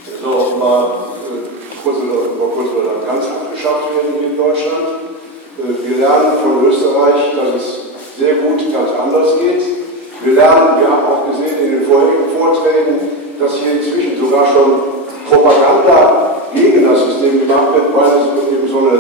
Der soll auch mal äh, kurz oder, oder ganz abgeschafft werden in Deutschland. Äh, wir lernen von Österreich, dass es sehr gut ganz anders geht. Wir lernen, wir haben auch gesehen in den vorigen Vorträgen, dass hier inzwischen sogar schon Propaganda gegen das System gemacht wird, weil es eben so eine,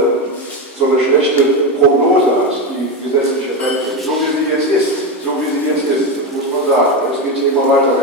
so eine schlechte Prognose hat, die gesetzliche Rente. So wie sie jetzt ist, so wie sie jetzt ist, muss man sagen. Es geht immer weiter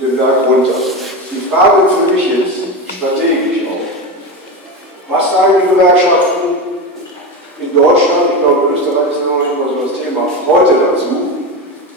den Berg runter. Die Frage für mich ist, strategisch auch, was sagen die Gewerkschaften in Deutschland, ich glaube Österreich ist ja noch nicht immer so das Thema, heute dazu?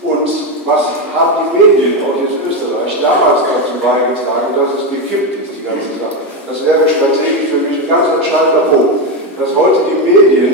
Und was haben die Medien, auch jetzt Österreich, damals dazu beigetragen, dass es gekippt ist, die ganze Sache? Das wäre strategisch für mich ein ganz entscheidender Punkt, dass heute die Medien,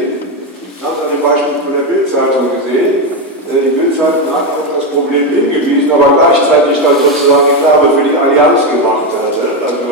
haben Sie an dem Beispiel von der Bildzeitung gesehen, äh, die Bildzeitung hat auf das Problem hingewiesen, aber gleichzeitig dann sozusagen Reklame für die Allianz gemacht hat. Also,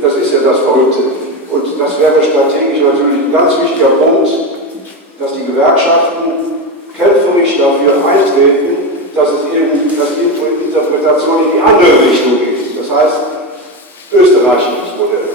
das ist ja das Verrückte. Und das wäre strategisch natürlich ein ganz wichtiger Punkt, dass die Gewerkschaften kämpferisch dafür eintreten, dass es eben, dass die Interpretation in die andere Richtung geht. Das heißt, österreichisches Modell.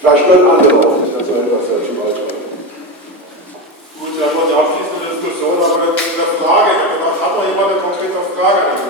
Vielleicht können andere auch nicht dazu etwas dazu beitragen. Gut, dann haben wir die abschließende Diskussion, aber eine Frage. Hat noch jemand eine konkrete Frage an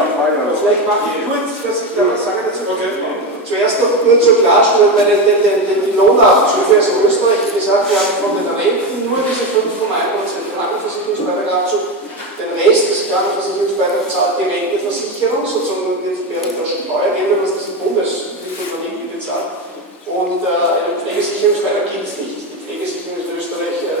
Vielleicht mache ich kurz, dass ich da was sage dazu. Okay. Zuerst noch nur zur Klarstellung, weil die, die, die Lohnabzüge, also Österreich, wie gesagt, wir haben von den Renten nur diese 5,1% Krankenversicherungsbeitragabzug den Rest des Krankenversicherungsbeitrags zahlt die Rentenversicherung, sozusagen wird während der Steuergelder, was das im Bundesüberlegen bezahlt. Und äh, einen Pflegesicherungsbeitrag gibt es nicht. Die Pflegesicherung ist in Österreich äh,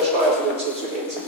steuerfinanziert zu Gänze.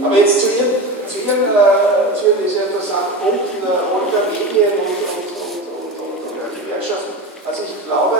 Aber jetzt zu Ihren, zu Ihren, äh, zu Ihren sehr interessanten Punkten, äh, Rolle der Medien und, und, und, und, und, und Gewerkschaften. Also ich glaube,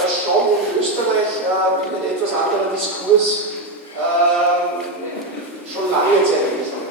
dass schon in Österreich äh, ein etwas anderer Diskurs äh, schon lange jetzt eigentlich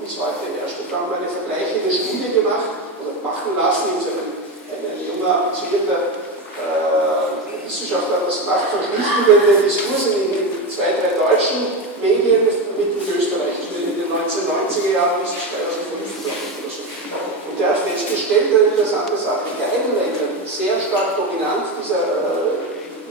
bis heute herrscht. Wir haben eine vergleichende Studie gemacht oder machen lassen, ein, ein junger, ambitionierter äh, Wissenschaftler hat das gemacht, verglichen wir den Diskurs in den zwei, drei deutschen Medien mit den österreichischen in den 1990er Jahren bis 2005, oder. Und der hat festgestellt, eine interessante Sache, in beiden Ländern sehr stark dominant dieser äh,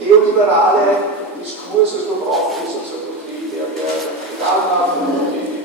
neoliberale Diskurs, also man braucht sozusagen die, der wir getan haben, die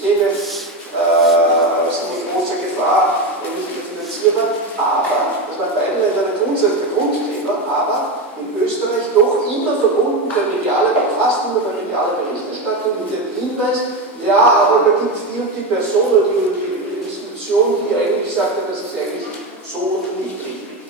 Systeme äh, sind eine große Gefahr, nämlich die Finanzierer. Aber, das war in beiden Ländern ein Grundthema, aber in Österreich doch immer verbunden der mediale, immer der mediale Berichterstattung mit dem Hinweis, ja, aber da gibt es die und die Person oder die, die Institution, die eigentlich sagt, das ist eigentlich so nicht richtig.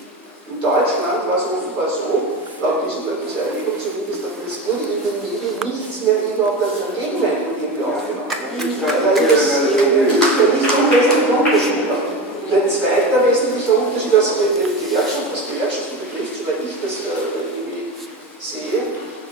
In Deutschland war es offenbar so, laut wissenschaftlicher Erhebung so gut es dann ist, wurde in den Medien nichts mehr überhaupt als ein Gegenlein irgendwie aufgenommen. Weil das nicht wesentliche Unterschied war. Zweiter wesentlicher Unterschied, also die Gewerkschaft, was Gewerkschaften betrifft, soweit ich das äh, irgendwie sehe,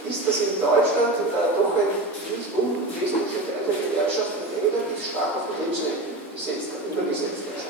ist, dass in Deutschland äh, doch ein nicht unwesentlicher Teil der Gewerkschaften relativ stark auf den Lebensmittel gesetzt hat, übergesetzt hat.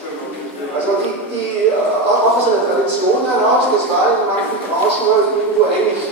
Also die, die, äh, auch aus einer Tradition heraus, das war in manchen Branchen irgendwo eigentlich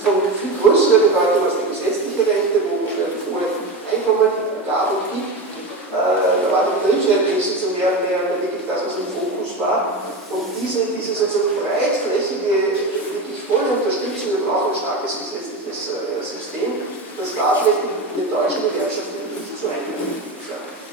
von viel größerer Bedeutung als die gesetzliche Rechte, wo es vorher Einkommen gab und gibt. Äh, da war die Betriebswertwesen zum mehr und mehr wirklich das, was im Fokus war. Und diese, diese sozusagen breitflächige, wirklich volle Unterstützung, wir brauchen ein starkes gesetzliches äh, System, das war vielleicht in der deutschen Gewerkschaft nicht zu einhalten.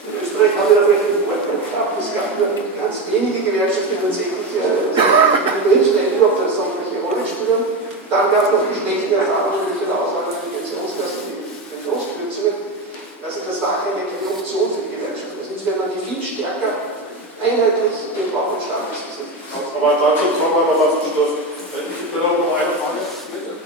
In Österreich haben wir da vielleicht einen Vorteil gehabt. Es gab nur ganz wenige Gewerkschaften, die tatsächlich äh, die drinstehen, ob eine solche Rolle spielen. Dann gab es noch Geschlechtererfahrungen mit der Auslandsintegrationsklasse, die Loskürzungen. Also das war keine, keine Option für die Gewerkschaften. Also insofern waren die viel stärker einheitlich, wir brauchen ein starkes Gesetz. Aber dazu kommen wir aber zum Schluss. Äh, ich will noch eine Frage. Bitte.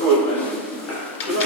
Gut. Bitte.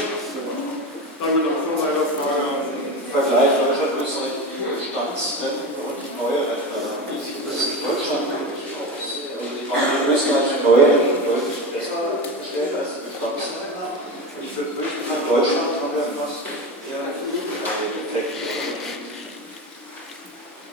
Noch eine Frage. Vergleich Deutschland, Österreich, die Bestandsrenten und die neue Referenten. Wie sieht das in Deutschland eigentlich aus? Also ich meine, die Österreich die neue Referenten deutlich besser gestellt als die Bestandsrenten. Und Ich würde fürchten, in Deutschland haben wir fast eher den Effekt.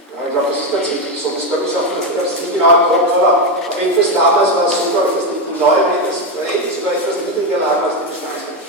Ja, ich glaube, das ist tatsächlich so. Das glaube ich auch, dass die genauen Grund war. Auf jeden Fall damals war es super, dass die neuen Regeln sogar etwas niedriger lagen als die Bestandsländer.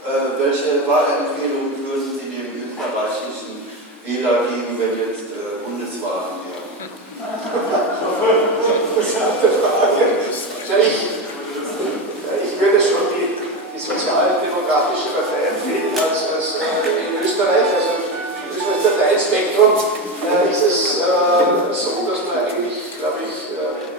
Äh, welche Wahlempfehlungen würden Sie dem österreichischen Wähler geben, wenn jetzt äh,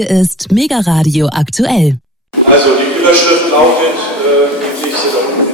Hier ist Mega Radio aktuell. Also die Überschrift lautet, äh,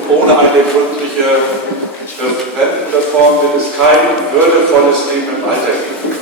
ohne eine gründliche Rentenreform wird es kein würdevolles Leben im Alter geben.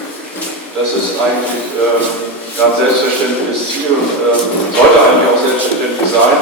Das ist eigentlich äh, ein selbstverständliches Ziel und äh, sollte eigentlich auch selbstverständlich sein.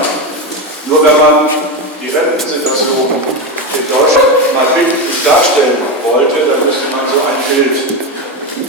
Nur wenn man die Rentensituation in Deutschland mal wirklich darstellen wollte, dann müsste man so ein Bild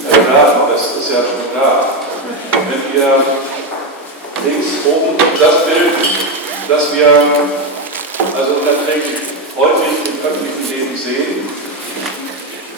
erwerben. Das ist ja schon klar. Wenn ihr links oben das Bild, das wir also unerträglich häufig im öffentlichen Leben sehen.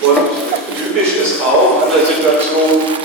Und typisch ist auch an der Situation,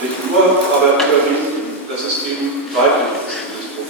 nicht nur, aber überwiegend, dass es eben weibliche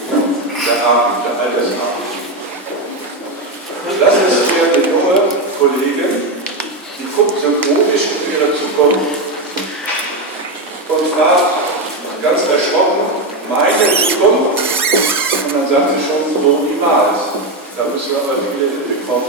Problem der Armut, der Altersarmut. Das ist hier eine junge Kollegin, die guckt symbolisch in ihre Zukunft und fragt ganz erschrocken, meine Zukunft? Und dann sagt sie schon, so niemals. Da müssen wir aber viele Hilfe bekommen.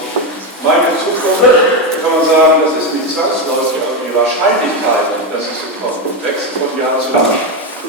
Meine Zukunft, kann man sagen, das ist nicht zwangsläufig, aber die Wahrscheinlichkeit, dass es so kommt, wächst von Jahr zu Jahr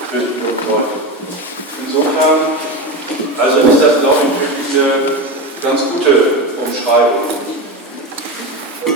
für die jungen Leute. Insofern, also ist das, glaube ich, eine ganz gute Umschreibung.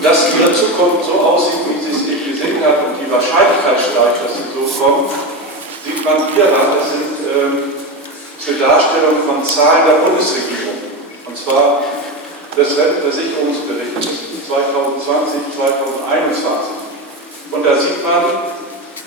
Dass ihre Zukunft so aussieht, wie sie es nicht gesehen hat und die Wahrscheinlichkeit steigt, dass sie so kommt, sieht man hier. Das sind ähm, zur Darstellung von Zahlen der Bundesregierung. Und zwar des Rentenversicherungsberichts 2020, 2021. Und da sieht man,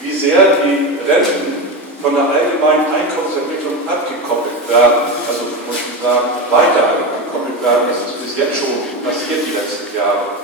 wie sehr die Renten von der allgemeinen Einkommensentwicklung abgekoppelt werden. Also muss ich sagen, weiter abgekoppelt werden. Das ist bis jetzt schon passiert die letzten Jahre.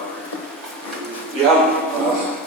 Wir haben, ach,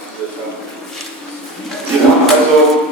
wir haben also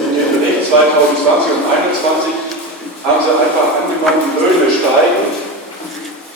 in dem Bericht 2020 und 2021 haben sie einfach angenommen, die Löhne steigen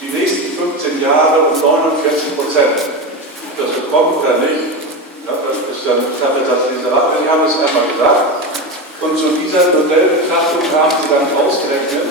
die nächsten 15 Jahre um 49 Prozent. Ob das so kommt oder nicht, das ist dann Kapitalsleserei. Sie haben es einmal gesagt. Und zu dieser Modellbetrachtung haben sie dann ausgerechnet,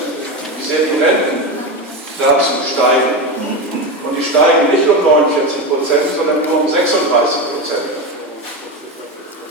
wie sehr die Renten dazu steigen. Und die steigen nicht um 49 Prozent, sondern nur um 36 Prozent.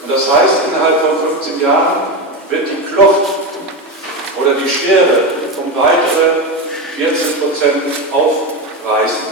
Und das heißt, innerhalb von 15 Jahren wird die Kluft oder die Schere um weitere 14 Prozent aufreißen.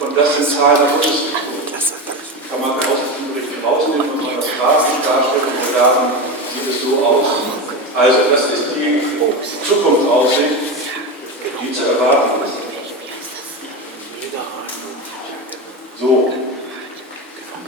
Und das sind Zahlen der Bundesregierung. Kann man aus dem Bericht rausnehmen und mal das grafisch darstellen und sagen, sieht es so aus. Also, das ist die Zukunftsaussicht, die zu erwarten ist. So,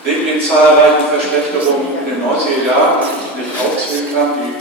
neben den zahlreichen Verschlechterungen in den 90er Jahren, die ich nicht aufzählen kann, die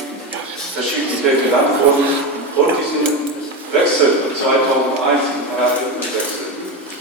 verschiedentlich genannt wurden, und diesen Wechsel von 2001 in Paradigmenwechsel,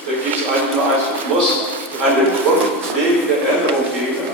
da gibt es eigentlich nur eins, es muss eine grundlegende Änderung geben.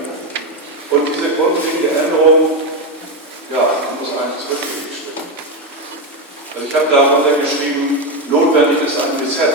Und diese grundlegende Änderung, ja, muss eigentlich zurückgehen. Also ich habe darunter geschrieben, notwendig ist ein Reset.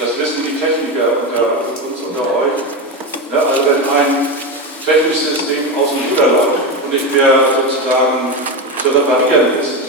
Das wissen die Techniker unter uns, unter euch. Ne? Also wenn ein technisches System aus dem Ruder läuft und nicht mehr sozusagen zu reparieren ist,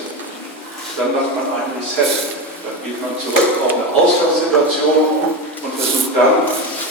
dann macht man ein Reset. Dann geht man zurück auf eine Ausgangssituation und versucht dann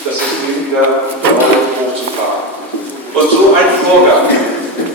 das System wieder hochzufahren. Und so ein Vorgang,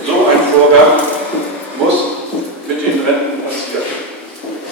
so ein Vorgang muss mit den Renten passieren.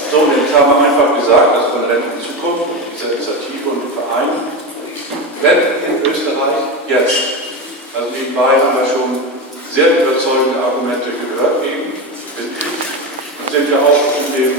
So, und jetzt haben wir einfach gesagt, also von Rentenzukunft, dieser Initiative und dem Verein, Renten in Österreich jetzt. Also nebenbei haben wir schon sehr überzeugende Argumente gehört eben, finde ich. Und sind ja auch in dem,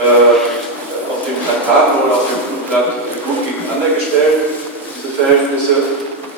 äh, auf den Plakaten oder auf dem Flugblatt gut gegeneinander gestellt, diese Verhältnisse.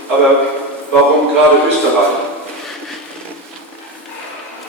Aber warum gerade Österreich?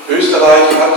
Österreich hat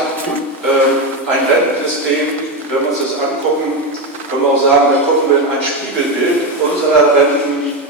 äh, ein Rentensystem, wenn wir uns das angucken, können wir auch sagen, da gucken wir in ein Spiegelbild unserer Renten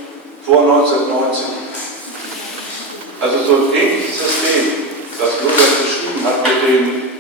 vor 1990. Also so ein ähnliches System, das Josef beschrieben hat mit den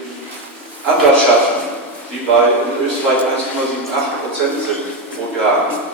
Anwaltschaften, die bei in Österreich 1,78 Prozent sind pro Jahr.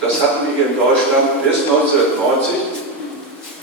Das hatten wir hier in Deutschland bis 1990.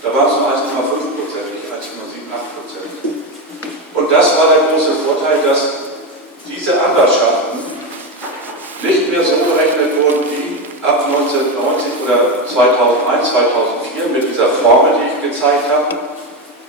Da war es nur 1,5 Prozent, nicht 1,78 Prozent. Und das war der große Vorteil, dass diese Anwaltschaften nicht mehr so berechnet wurden wie ab 1990 oder 2001, 2004 mit dieser Formel, die ich gezeigt habe,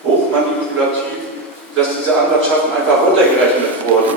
hochmanipulativ, dass diese Anwaltschaften einfach runtergerechnet wurden.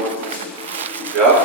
Ja,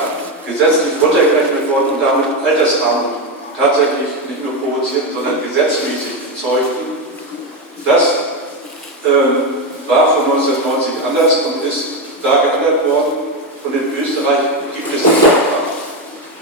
gesetzlich runtergerechnet wurden und damit Altersarmut tatsächlich nicht nur provoziert, sondern gesetzmäßig erzeugten. Das ähm, war von 1990 anders und ist da geändert worden. Und in Österreich gibt es das.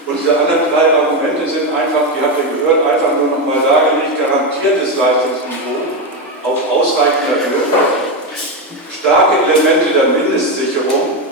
Und diese anderen drei Argumente sind einfach, die habt ihr gehört, einfach nur nochmal dargelegt, garantiertes Leistungsniveau auf ausreichender Höhe, starke Elemente der Mindestsicherung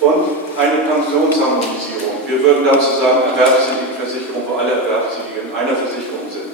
und eine Pensionsharmonisierung. Wir würden dazu sagen, erwerbstätige Versicherung, wo alle Erwerbstätigen in einer Versicherung sind.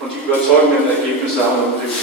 Und die überzeugenden Ergebnisse haben wir eben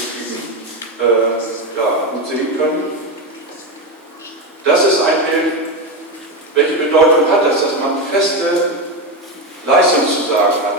äh, ja, gut sehen können. Das ist ein Bild, welche Bedeutung hat das, dass man feste Leistungszusagen hat?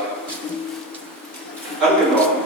Angenommen,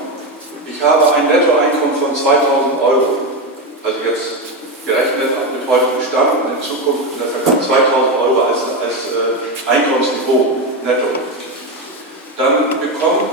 ich habe ein Nettoeinkommen von 2000 Euro, also jetzt gerechnet mit heutigem Stand und in Zukunft in der Vergangenheit 2000 Euro als, als äh, Einkommensniveau netto. Dann bekommen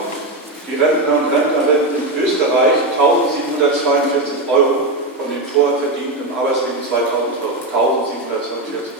die Rentner und Rentnerinnen in Österreich 1742 Euro von den vorher verdienten im Arbeitsleben 2000 Euro. 1742 Euro.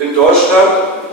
In Deutschland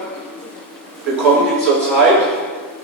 bekommen die zurzeit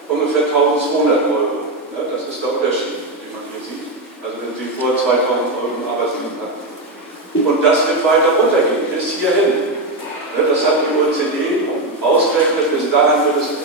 ungefähr 1200 Euro. Das ist der Unterschied, den man hier sieht. Also wenn Sie vor 2000 Euro im Arbeitsleben hatten. Und das wird weiter runtergehen, bis hierhin. Das hat die OECD ausgerechnet, bis dahin wird es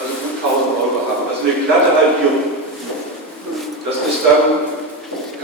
also gut 1000 Euro haben. Also eine glatte Halbierung. Das ist dann,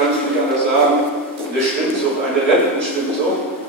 kann ich nicht anders sagen, eine Schwindsucht, eine Rentenschwindsucht.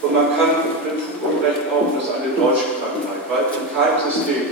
Und man kann mit Fug und Recht behaupten, das ist eine deutsche Krankheit, weil in keinem System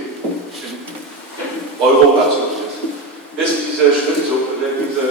in Europa zumindest ist diese oder diese,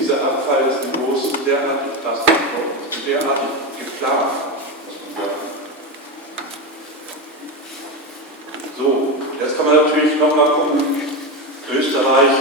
dieser Abfall des Niveaus derartig drastisch und derartig geplant. So, jetzt kann man natürlich nochmal gucken, Österreich,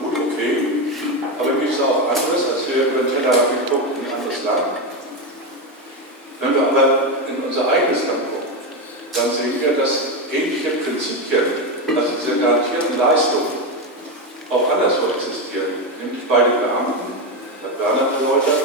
gut, okay, aber gibt es auch anderes, als wir über den Teller geguckt, ein anderes Land? Wenn wir aber in unser eigenes Land gucken, dann sehen wir, dass ähnliche Prinzipien, also diese garantierten Leistungen, auch anderswo existieren. Nämlich bei den Beamten, hat Werner erläutert,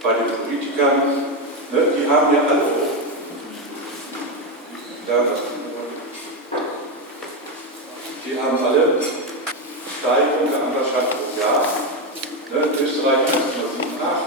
bei den Politikern, ne, die haben ja alle die haben alle Steigerung der Anwaltschaft pro Jahr. Ne, Österreich 1,78,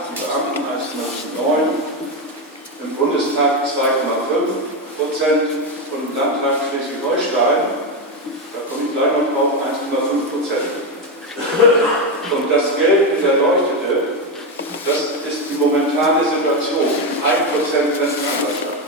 die Beamten 1,09, im Bundestag 2,5 Prozent und im Landtag Schleswig-Holstein, da komme ich gleich noch drauf, 1,5 Prozent. Und das Geld in der Leuchtete, das ist die momentane Situation, 1 Prozent Rentenanwaltschaft.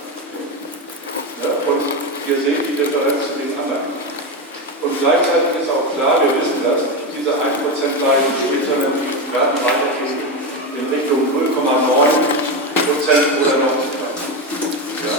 Ja, und ihr seht die Differenz zu den anderen. Und gleichzeitig ist auch klar, wir wissen das, diese 1% bleiben steht, sondern die werden weitergehen in Richtung 0,9 Prozent oder noch ja.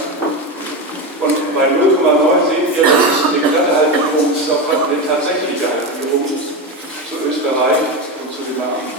Und bei 0,9 seht ihr, das ist eine glatte Halbierung, ist eine tatsächliche Halbierung zu Österreich und zu den Beamten.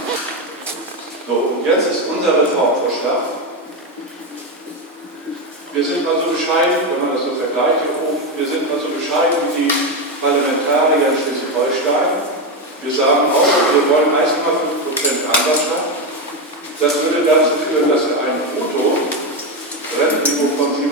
So, und jetzt ist unser Reformvorschlag. Wir sind mal so bescheiden, wenn man das so vergleicht wir sind mal so bescheiden wie die Parlamentarier in Wir sagen auch, wir wollen 1,5% Anwaltschaft. Das würde dazu führen, dass wir ein Brutto-Rentenniveau von 67,5%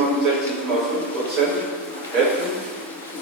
hätten.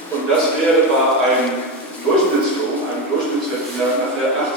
Und das wäre bei einem Durchschnittslohn, einem Durchschnittsverdiener nachher 80%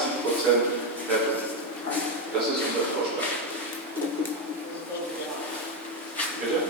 hätte. Das ist unser Vorschlag. Bitte?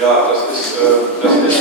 Ja, das ist, äh, das ist,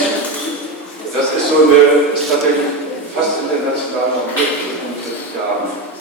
das ist so eine, ist tatsächlich fast international für 45 Jahre.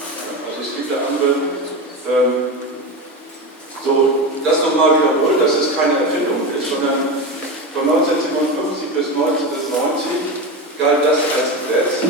Es gibt ja andere, ähm, so, das nochmal wiederholt, dass es keine Erfindung ist, sondern von 1957 bis 1990 galt das als Gesetz.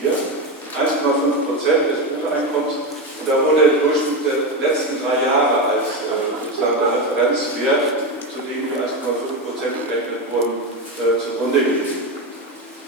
Hier, 1,5 Prozent des Bruttoeinkommens. Und da wurde der Durchschnitt der letzten drei Jahre als äh, der Referenzwert, zu dem die 1,5 Prozent gerechnet wurden, äh, zugrunde gelegt.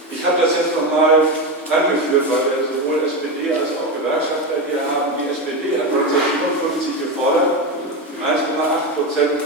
Ich habe das jetzt nochmal angeführt, weil wir sowohl SPD als auch Gewerkschafter hier haben. Die SPD hat 1957 gefordert, 1,8 Prozent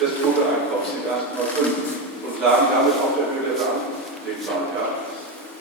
des Bruttoeinkommens, die 1,5 und lagen damit auf der Höhe der Beamtenlegbahn. Ja.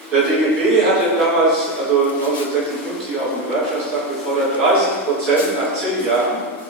Der DGB hatte damals, also 1956 auf dem Gewerkschaftstag gefordert, 30 Prozent nach 10 Jahren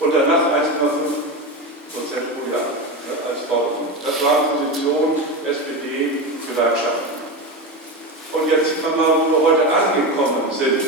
und danach 1,5 Prozent pro Jahr ne, als Forderung. Das waren Positionen SPD, Gewerkschaften. Und jetzt man mal, wo wir heute angekommen sind.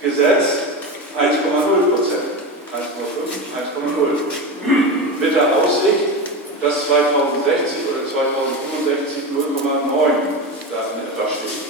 Gesetz 1,0 Prozent. 1,5, 1,0. Mit der Aussicht, dass 2060 oder 2065 0,9 da in etwa steht.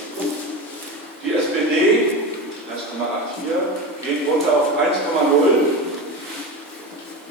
Die SPD 1,84 geht runter auf 1,0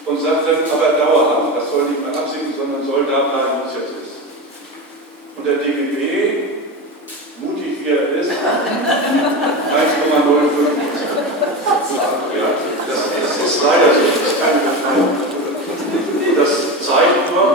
und sagt dann aber dauerhaft, das soll nicht mehr absinken, sondern soll da bleiben, wo es jetzt ist. Und der DGB, mutig wie er ist, 1,05 ja, das, ist leider so, das ist keine Befreiung. Das zeigt nur,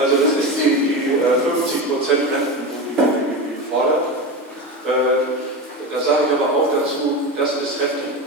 also das ist die, die äh, 50 Prozent Renten, die die fordert. Äh, da sage ich aber auch dazu, das ist heftig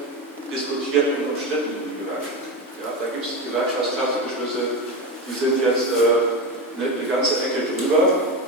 diskutiert und umstritten in den Gewerkschaften. Ja, da gibt es Gewerkschaftsklassenbeschlüsse, die sind jetzt äh, eine, ganze Ecke drüber,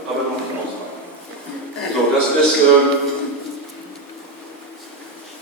aber noch nicht ausreichend. So, das ist äh,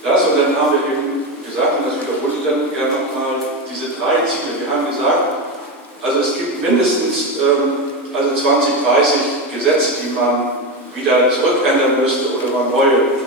das und dann haben wir eben gesagt, und das wiederhole ich dann gerne nochmal, diese drei Ziele. Wir haben gesagt, also es gibt mindestens ähm, also 20, 30 Gesetze, die wieder zurückändern müsste oder man neue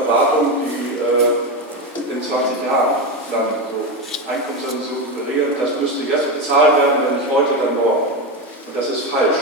Erwartung, die äh, in 20 Jahren dann so Einkommenssätze suggerieren, das müsste jetzt bezahlt werden, wenn nicht heute, dann morgen. Und das ist falsch.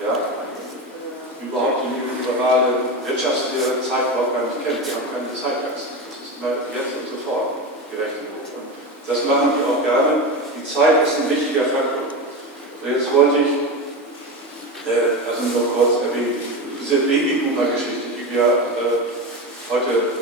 Ja? Überhaupt die liberale Wirtschaftslehre Zeit überhaupt gar nicht kennt. Wir haben keine Zeitachsen. Das ist immer jetzt und sofort gerechnet. Das machen wir auch gerne. Die Zeit ist ein wichtiger Faktor. Jetzt wollte ich, äh, also nur kurz erwähnen, diese Babyboomer-Geschichte, die wir äh, heute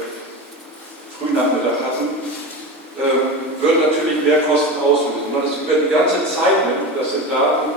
Frühnachmittag hatten, äh, würde natürlich mehr Kosten auslösen. Man das über die ganze Zeit nimmt, das sind Daten,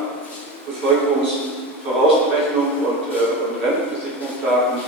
Bevölkerungsvorausberechnung und, äh, und Rentenversicherungsdaten,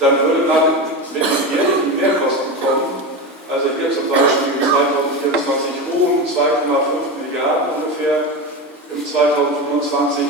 dann würde man mit den jährlichen Mehrkosten kommen. Also hier zum Beispiel 2024 hohen 2,5 Milliarden ungefähr, im 2025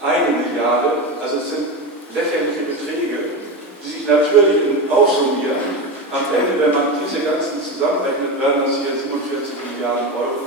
eine Milliarde. Also es sind lächerliche Beträge, sich natürlich aufsummieren am Ende, wenn man diese ganzen zusammenrechnet, werden das hier 47 Milliarden Euro.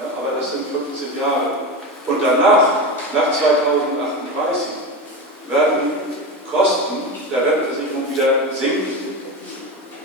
Ja, aber das sind 15 Jahre. Und danach, nach 2038, werden Kosten der Rentenversicherung wieder sinken,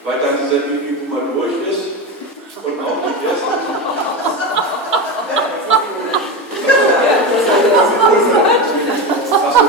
weil dann dieser Babyboomer durch ist und auch die ersten. Achso,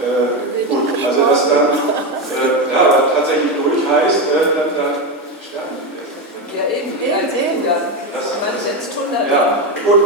äh, gut, also das dann äh, ja, tatsächlich durch heißt, äh, dann, dann sterben die ja, eben, eben, eben. Das, man setzt 100 Ja, gut.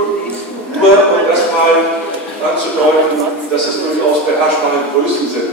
Nur um das mal anzudeuten, dass es durchaus beherrschbare Größen sind.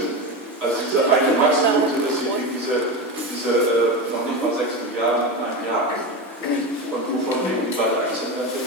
Also diese eine Maximum sind diese, diese äh, noch nicht mal 6 Milliarden in einem Jahr. Und wovon leben die bei der Aktienrente?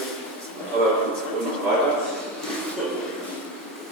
Aber noch weiter.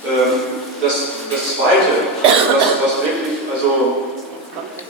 Ähm, das, das Zweite, was, was wirklich also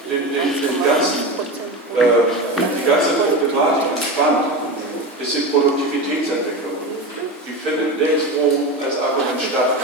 den, den, den ganzen, äh, die ganze Problematik entspannt, ist die Produktivitätsentwicklung. Die findet nirgendwo als Argument statt.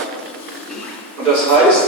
Und das heißt,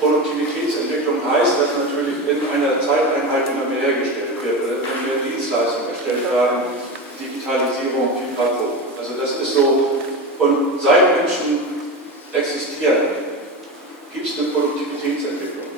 Produktivitätsentwicklung heißt, dass natürlich in einer Zeiteinheit immer mehr hergestellt wird, oder immer mehr Dienstleistungen erstellt werden, Digitalisierung, Pipapo. Also das ist so, und seit Menschen existieren, gibt es eine Produktivitätsentwicklung.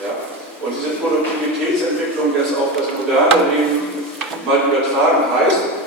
Ja? Und diese Produktivitätsentwicklung jetzt auf das moderne Leben mal übertragen heißt,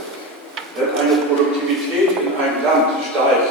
wenn eine Produktivität in einem Land steigt,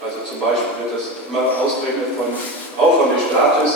also zum Beispiel wird das immer ausgerechnet von, auch von des Staates,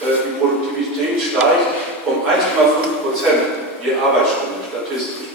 äh, die Produktivität steigt um 1,5 Prozent je Arbeitsstunde statistisch.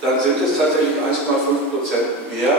dann sind es tatsächlich 1,5 Prozent mehr,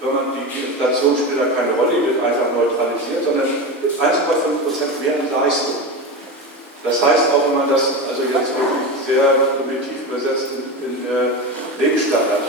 wenn man die Inflation spielt da keine Rolle, die wird einfach neutralisiert, sondern 1,5 Prozent mehr in Leistung. Das heißt auch, wenn man das also jetzt wirklich sehr primitiv übersetzt in, in äh, Lebensstandard,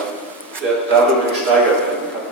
der darüber gesteigert werden kann.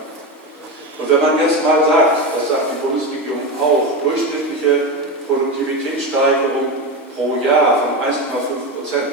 Und wenn man jetzt mal sagt, das sagt die Bundesregierung auch, durchschnittliche Produktivitätssteigerung pro Jahr von 1,5 Prozent.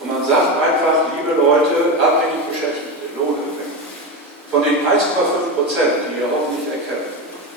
Und man sagt einfach, liebe Leute, abhängig Beschäftigte, Lohnentwicklung, von den 1,5 Prozent, die ihr hoffentlich erkennt,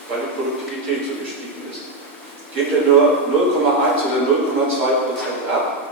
weil die Produktivität so gestiegen ist, gebt ihr nur 0,1 oder 0,2 Prozent ab.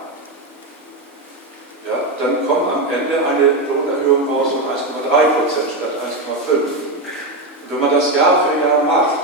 Ja, dann kommt am Ende eine Lohnerhöhung raus von 1,3 Prozent statt 1,5. Und wenn man das Jahr für Jahr macht,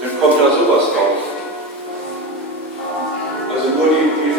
dann kommt da sowas raus. Also nur die, die,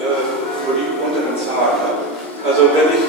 äh, nur die unteren Zahlen. Also wenn ich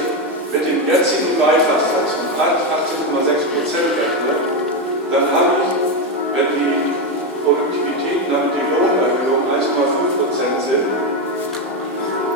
mit dem jetzigen Beitragssatz von 18,6 Prozent rechne, dann habe ich, wenn die Produktivitäten dann die Lohnerhöhung 1,5 Prozent sind,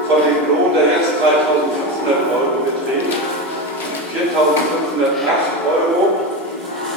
von dem Lohn, der jetzt 3.500 Euro beträgt, 4.508 Euro,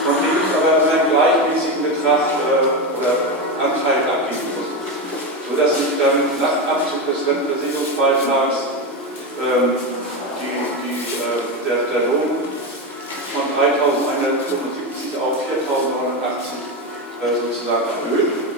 von dem ich aber einen gleichmäßigen Betrag äh, oder Anteil abgeben muss. Sodass ich dann nach Abzug des Rentenversicherungsbeitrags ähm, die, die, äh, der, der Lohn von 3.175 auf 4.980 äh, sozusagen erhöht.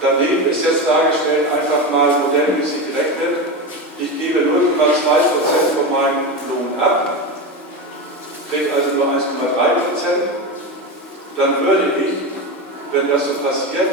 Daneben ist jetzt dargestellt, einfach mal modellmäßig gerechnet, ich gebe 0,2% von meinem Lohn ab, kriege also nur 1,3%, dann würde ich, wenn das so passiert,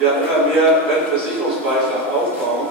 ja immer mehr Rentenversicherungsbeitrag aufbauen,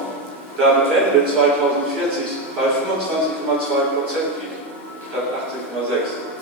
da am Ende 2040 bei 25,2% liegt, statt 18,6%.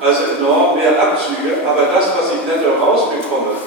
Also enorm mehr Abzüge, aber das, was ich netto rausbekomme,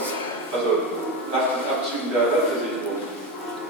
also nach den Abzügen der Versicherung,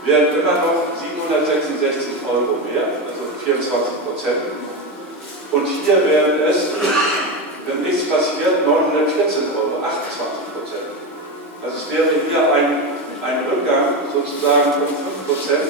wären immer noch 766 Euro mehr, also 24 Prozent. Und hier wären es, wenn nichts passiert, 914 Euro, 28 Prozent. Also es wäre hier ein, ein Rückgang sozusagen um 5 Prozent,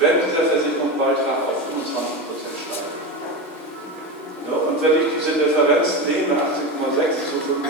wenn dieser Versicherungsbeitrag auf 25% und wenn ich diese Differenz nehme, 18,6 zu 25,2,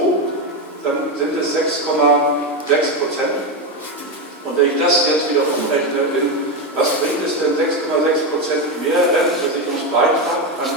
äh, dann sind es 6,6 Prozent. Und wenn ich das jetzt wieder umrechne, in, was bringt es denn 6,6 Prozent mehr Rentenversicherungsbeitrag an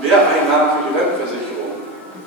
Mehreinnahmen für die Rentenversicherung?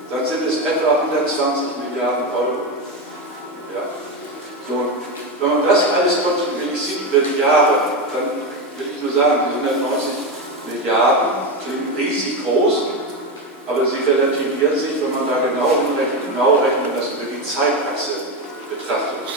Dann sind es etwa 120 Milliarden Euro. Ja. So, wenn man das alles kontinuierlich sieht über die Jahre, dann will ich nur sagen, die 190 Milliarden klingt riesig groß, aber sie relativieren sich, wenn man da genau hinrechnet, genau rechnet, das über die Zeitachse betrachtet.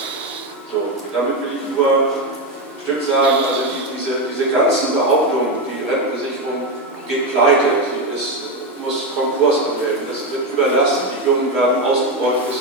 So, damit will ich nur ein Stück sagen, also die, diese, diese ganzen Behauptungen, die Rentenversicherung geht pleite, sie ist, muss Konkurs anmelden, das wird überlastet, die Jungen werden ausgebeutet,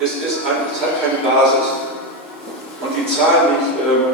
es ist, ein, es hat keine Basis. Und die Zahlen, die ich ähm,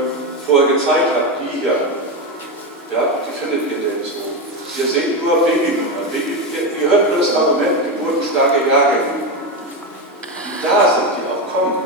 vorher gezeigt habe, die hier, ja, die findet ihr nirgendwo. Ihr seht nur Babyboomer. Baby, ihr hört nur das Argument, geburtenstarke Jahrgänge. Da sind die auch kommen.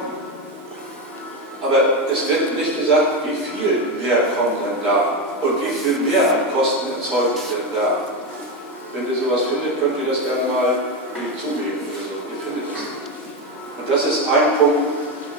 Aber es wird nicht gesagt, wie viel mehr kommen denn da und wie viel mehr an Kosten erzeugt denn da. Wenn ihr sowas findet, könnt ihr das gerne mal zugeben. Also, ihr findet es. Und das ist ein Punkt,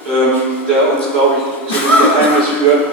ähm, der uns, glaube ich, zu dem Geheimnis führt,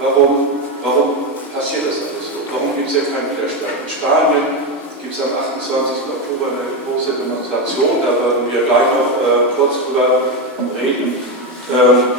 warum, warum passiert das alles? Warum gibt es ja keinen Widerstand? In Spanien gibt es am 28. Oktober eine große Demonstration, da werden wir gleich noch äh, kurz drüber reden. Ähm,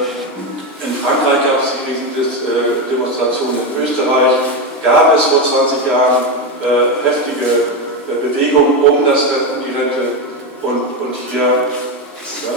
in Frankreich gab es die Riesendemonstration, in Österreich gab es vor 20 Jahren äh, heftige äh, Bewegungen um, das, um die Rente und, und hier. Ja.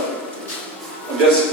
Und jetzt,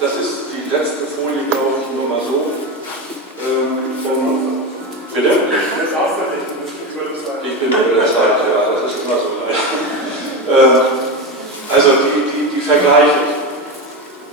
das ist die letzte Folie, glaube ich, nur mal so, ähm, um Bitte? Ich bin über der Zeit, ja, das ist immer so leicht. Ähm, also die, die, die Vergleiche.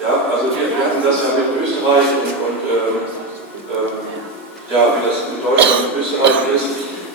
Ja, also wir, wir hatten das ja mit Österreich und, und ähm, ähm, ja, wie das mit Deutschland und Österreich ist.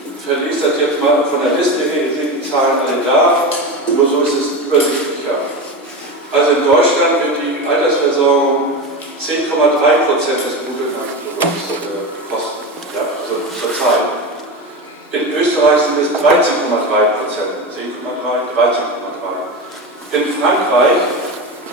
Ich verlese das jetzt mal von der Liste her, ihr seht die Zahlen alle da, nur so ist es übersichtlicher. Also in Deutschland wird die Altersversorgung 10,3 Prozent des Bruttoinlandsprodukts äh, kosten. Zurzeit. In Österreich sind es 13,3 Prozent. 10,3, 13,3. In Frankreich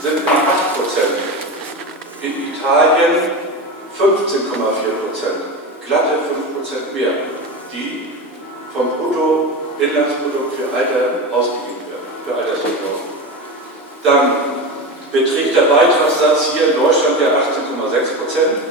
sind es 8 Prozent. In Italien 15,4 Prozent. Glatte 5 Prozent mehr, die vom Bruttoinlandsprodukt für Alter ausgegeben werden, für Altersvorsorge. Dann beträgt der Beitragssatz hier in Deutschland ja 18,6 Prozent.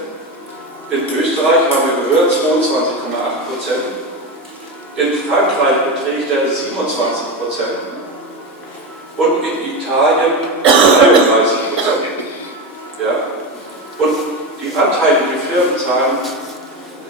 In Österreich haben wir gehört 22,8 Prozent. In Frankreich beträgt er 27 Prozent. Und in Italien 33 Prozent. Ja. Und die Anteile, die Firmen zahlen,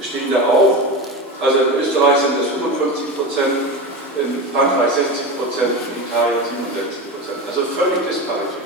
stehen da auch. Also in Österreich sind es 55 Prozent, in Frankreich 60 Prozent, in Italien 67 Prozent. Also völlig disparitiv.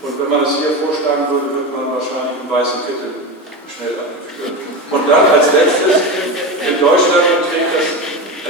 Und wenn man es hier vorschlagen würde, würde man wahrscheinlich einen weißen Kittel schnell einführen. Und dann als letztes, in Deutschland beträgt das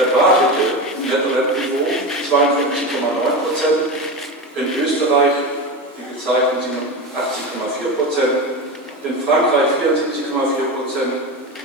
erwartete Netto-Rentniveau 52,9 Prozent, in Österreich die gezeigten 87,4 Prozent, in Frankreich 74,4 Prozent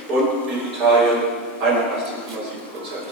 und in Italien 81,7 Prozent.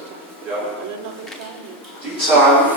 Ja. Die Zahlen,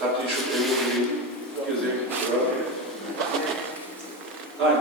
habt ihr schon irgendwo gesehen? Nein,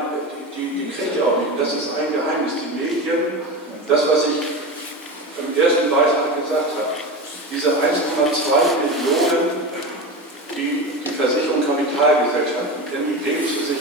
die, die, die kriegt ihr auch nicht. Das ist ein Geheimnis. Die Medien, das, was ich im ersten Beitrag gesagt habe, diese 1,2 Millionen, die die Versicherung Kapitalgesellschaften, NIP zu sich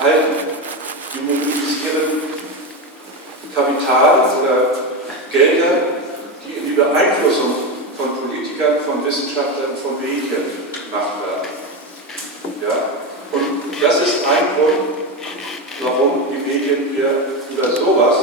halten, die mobilisieren Kapital oder Gelder, die in die Beeinflussung von Politikern, von Wissenschaftlern, von Medien gemacht werden. Ja? Und das ist ein Grund, warum die Medien hier über sowas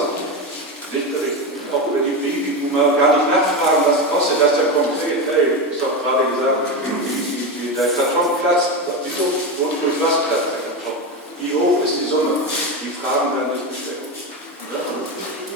nicht berichten. Auch über die Babyboomer gar nicht nachfragen, was kostet das da konkret. Hey, ist doch gerade gesagt, die, der Karton platzt. Wieso? Durch was platzt der Karton? Wie hoch ist die Summe? Die Fragen werden nicht gestellt. Ja?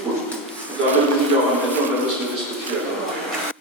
Gut. Und damit bin ich auch am Ende und dann müssen wir diskutieren.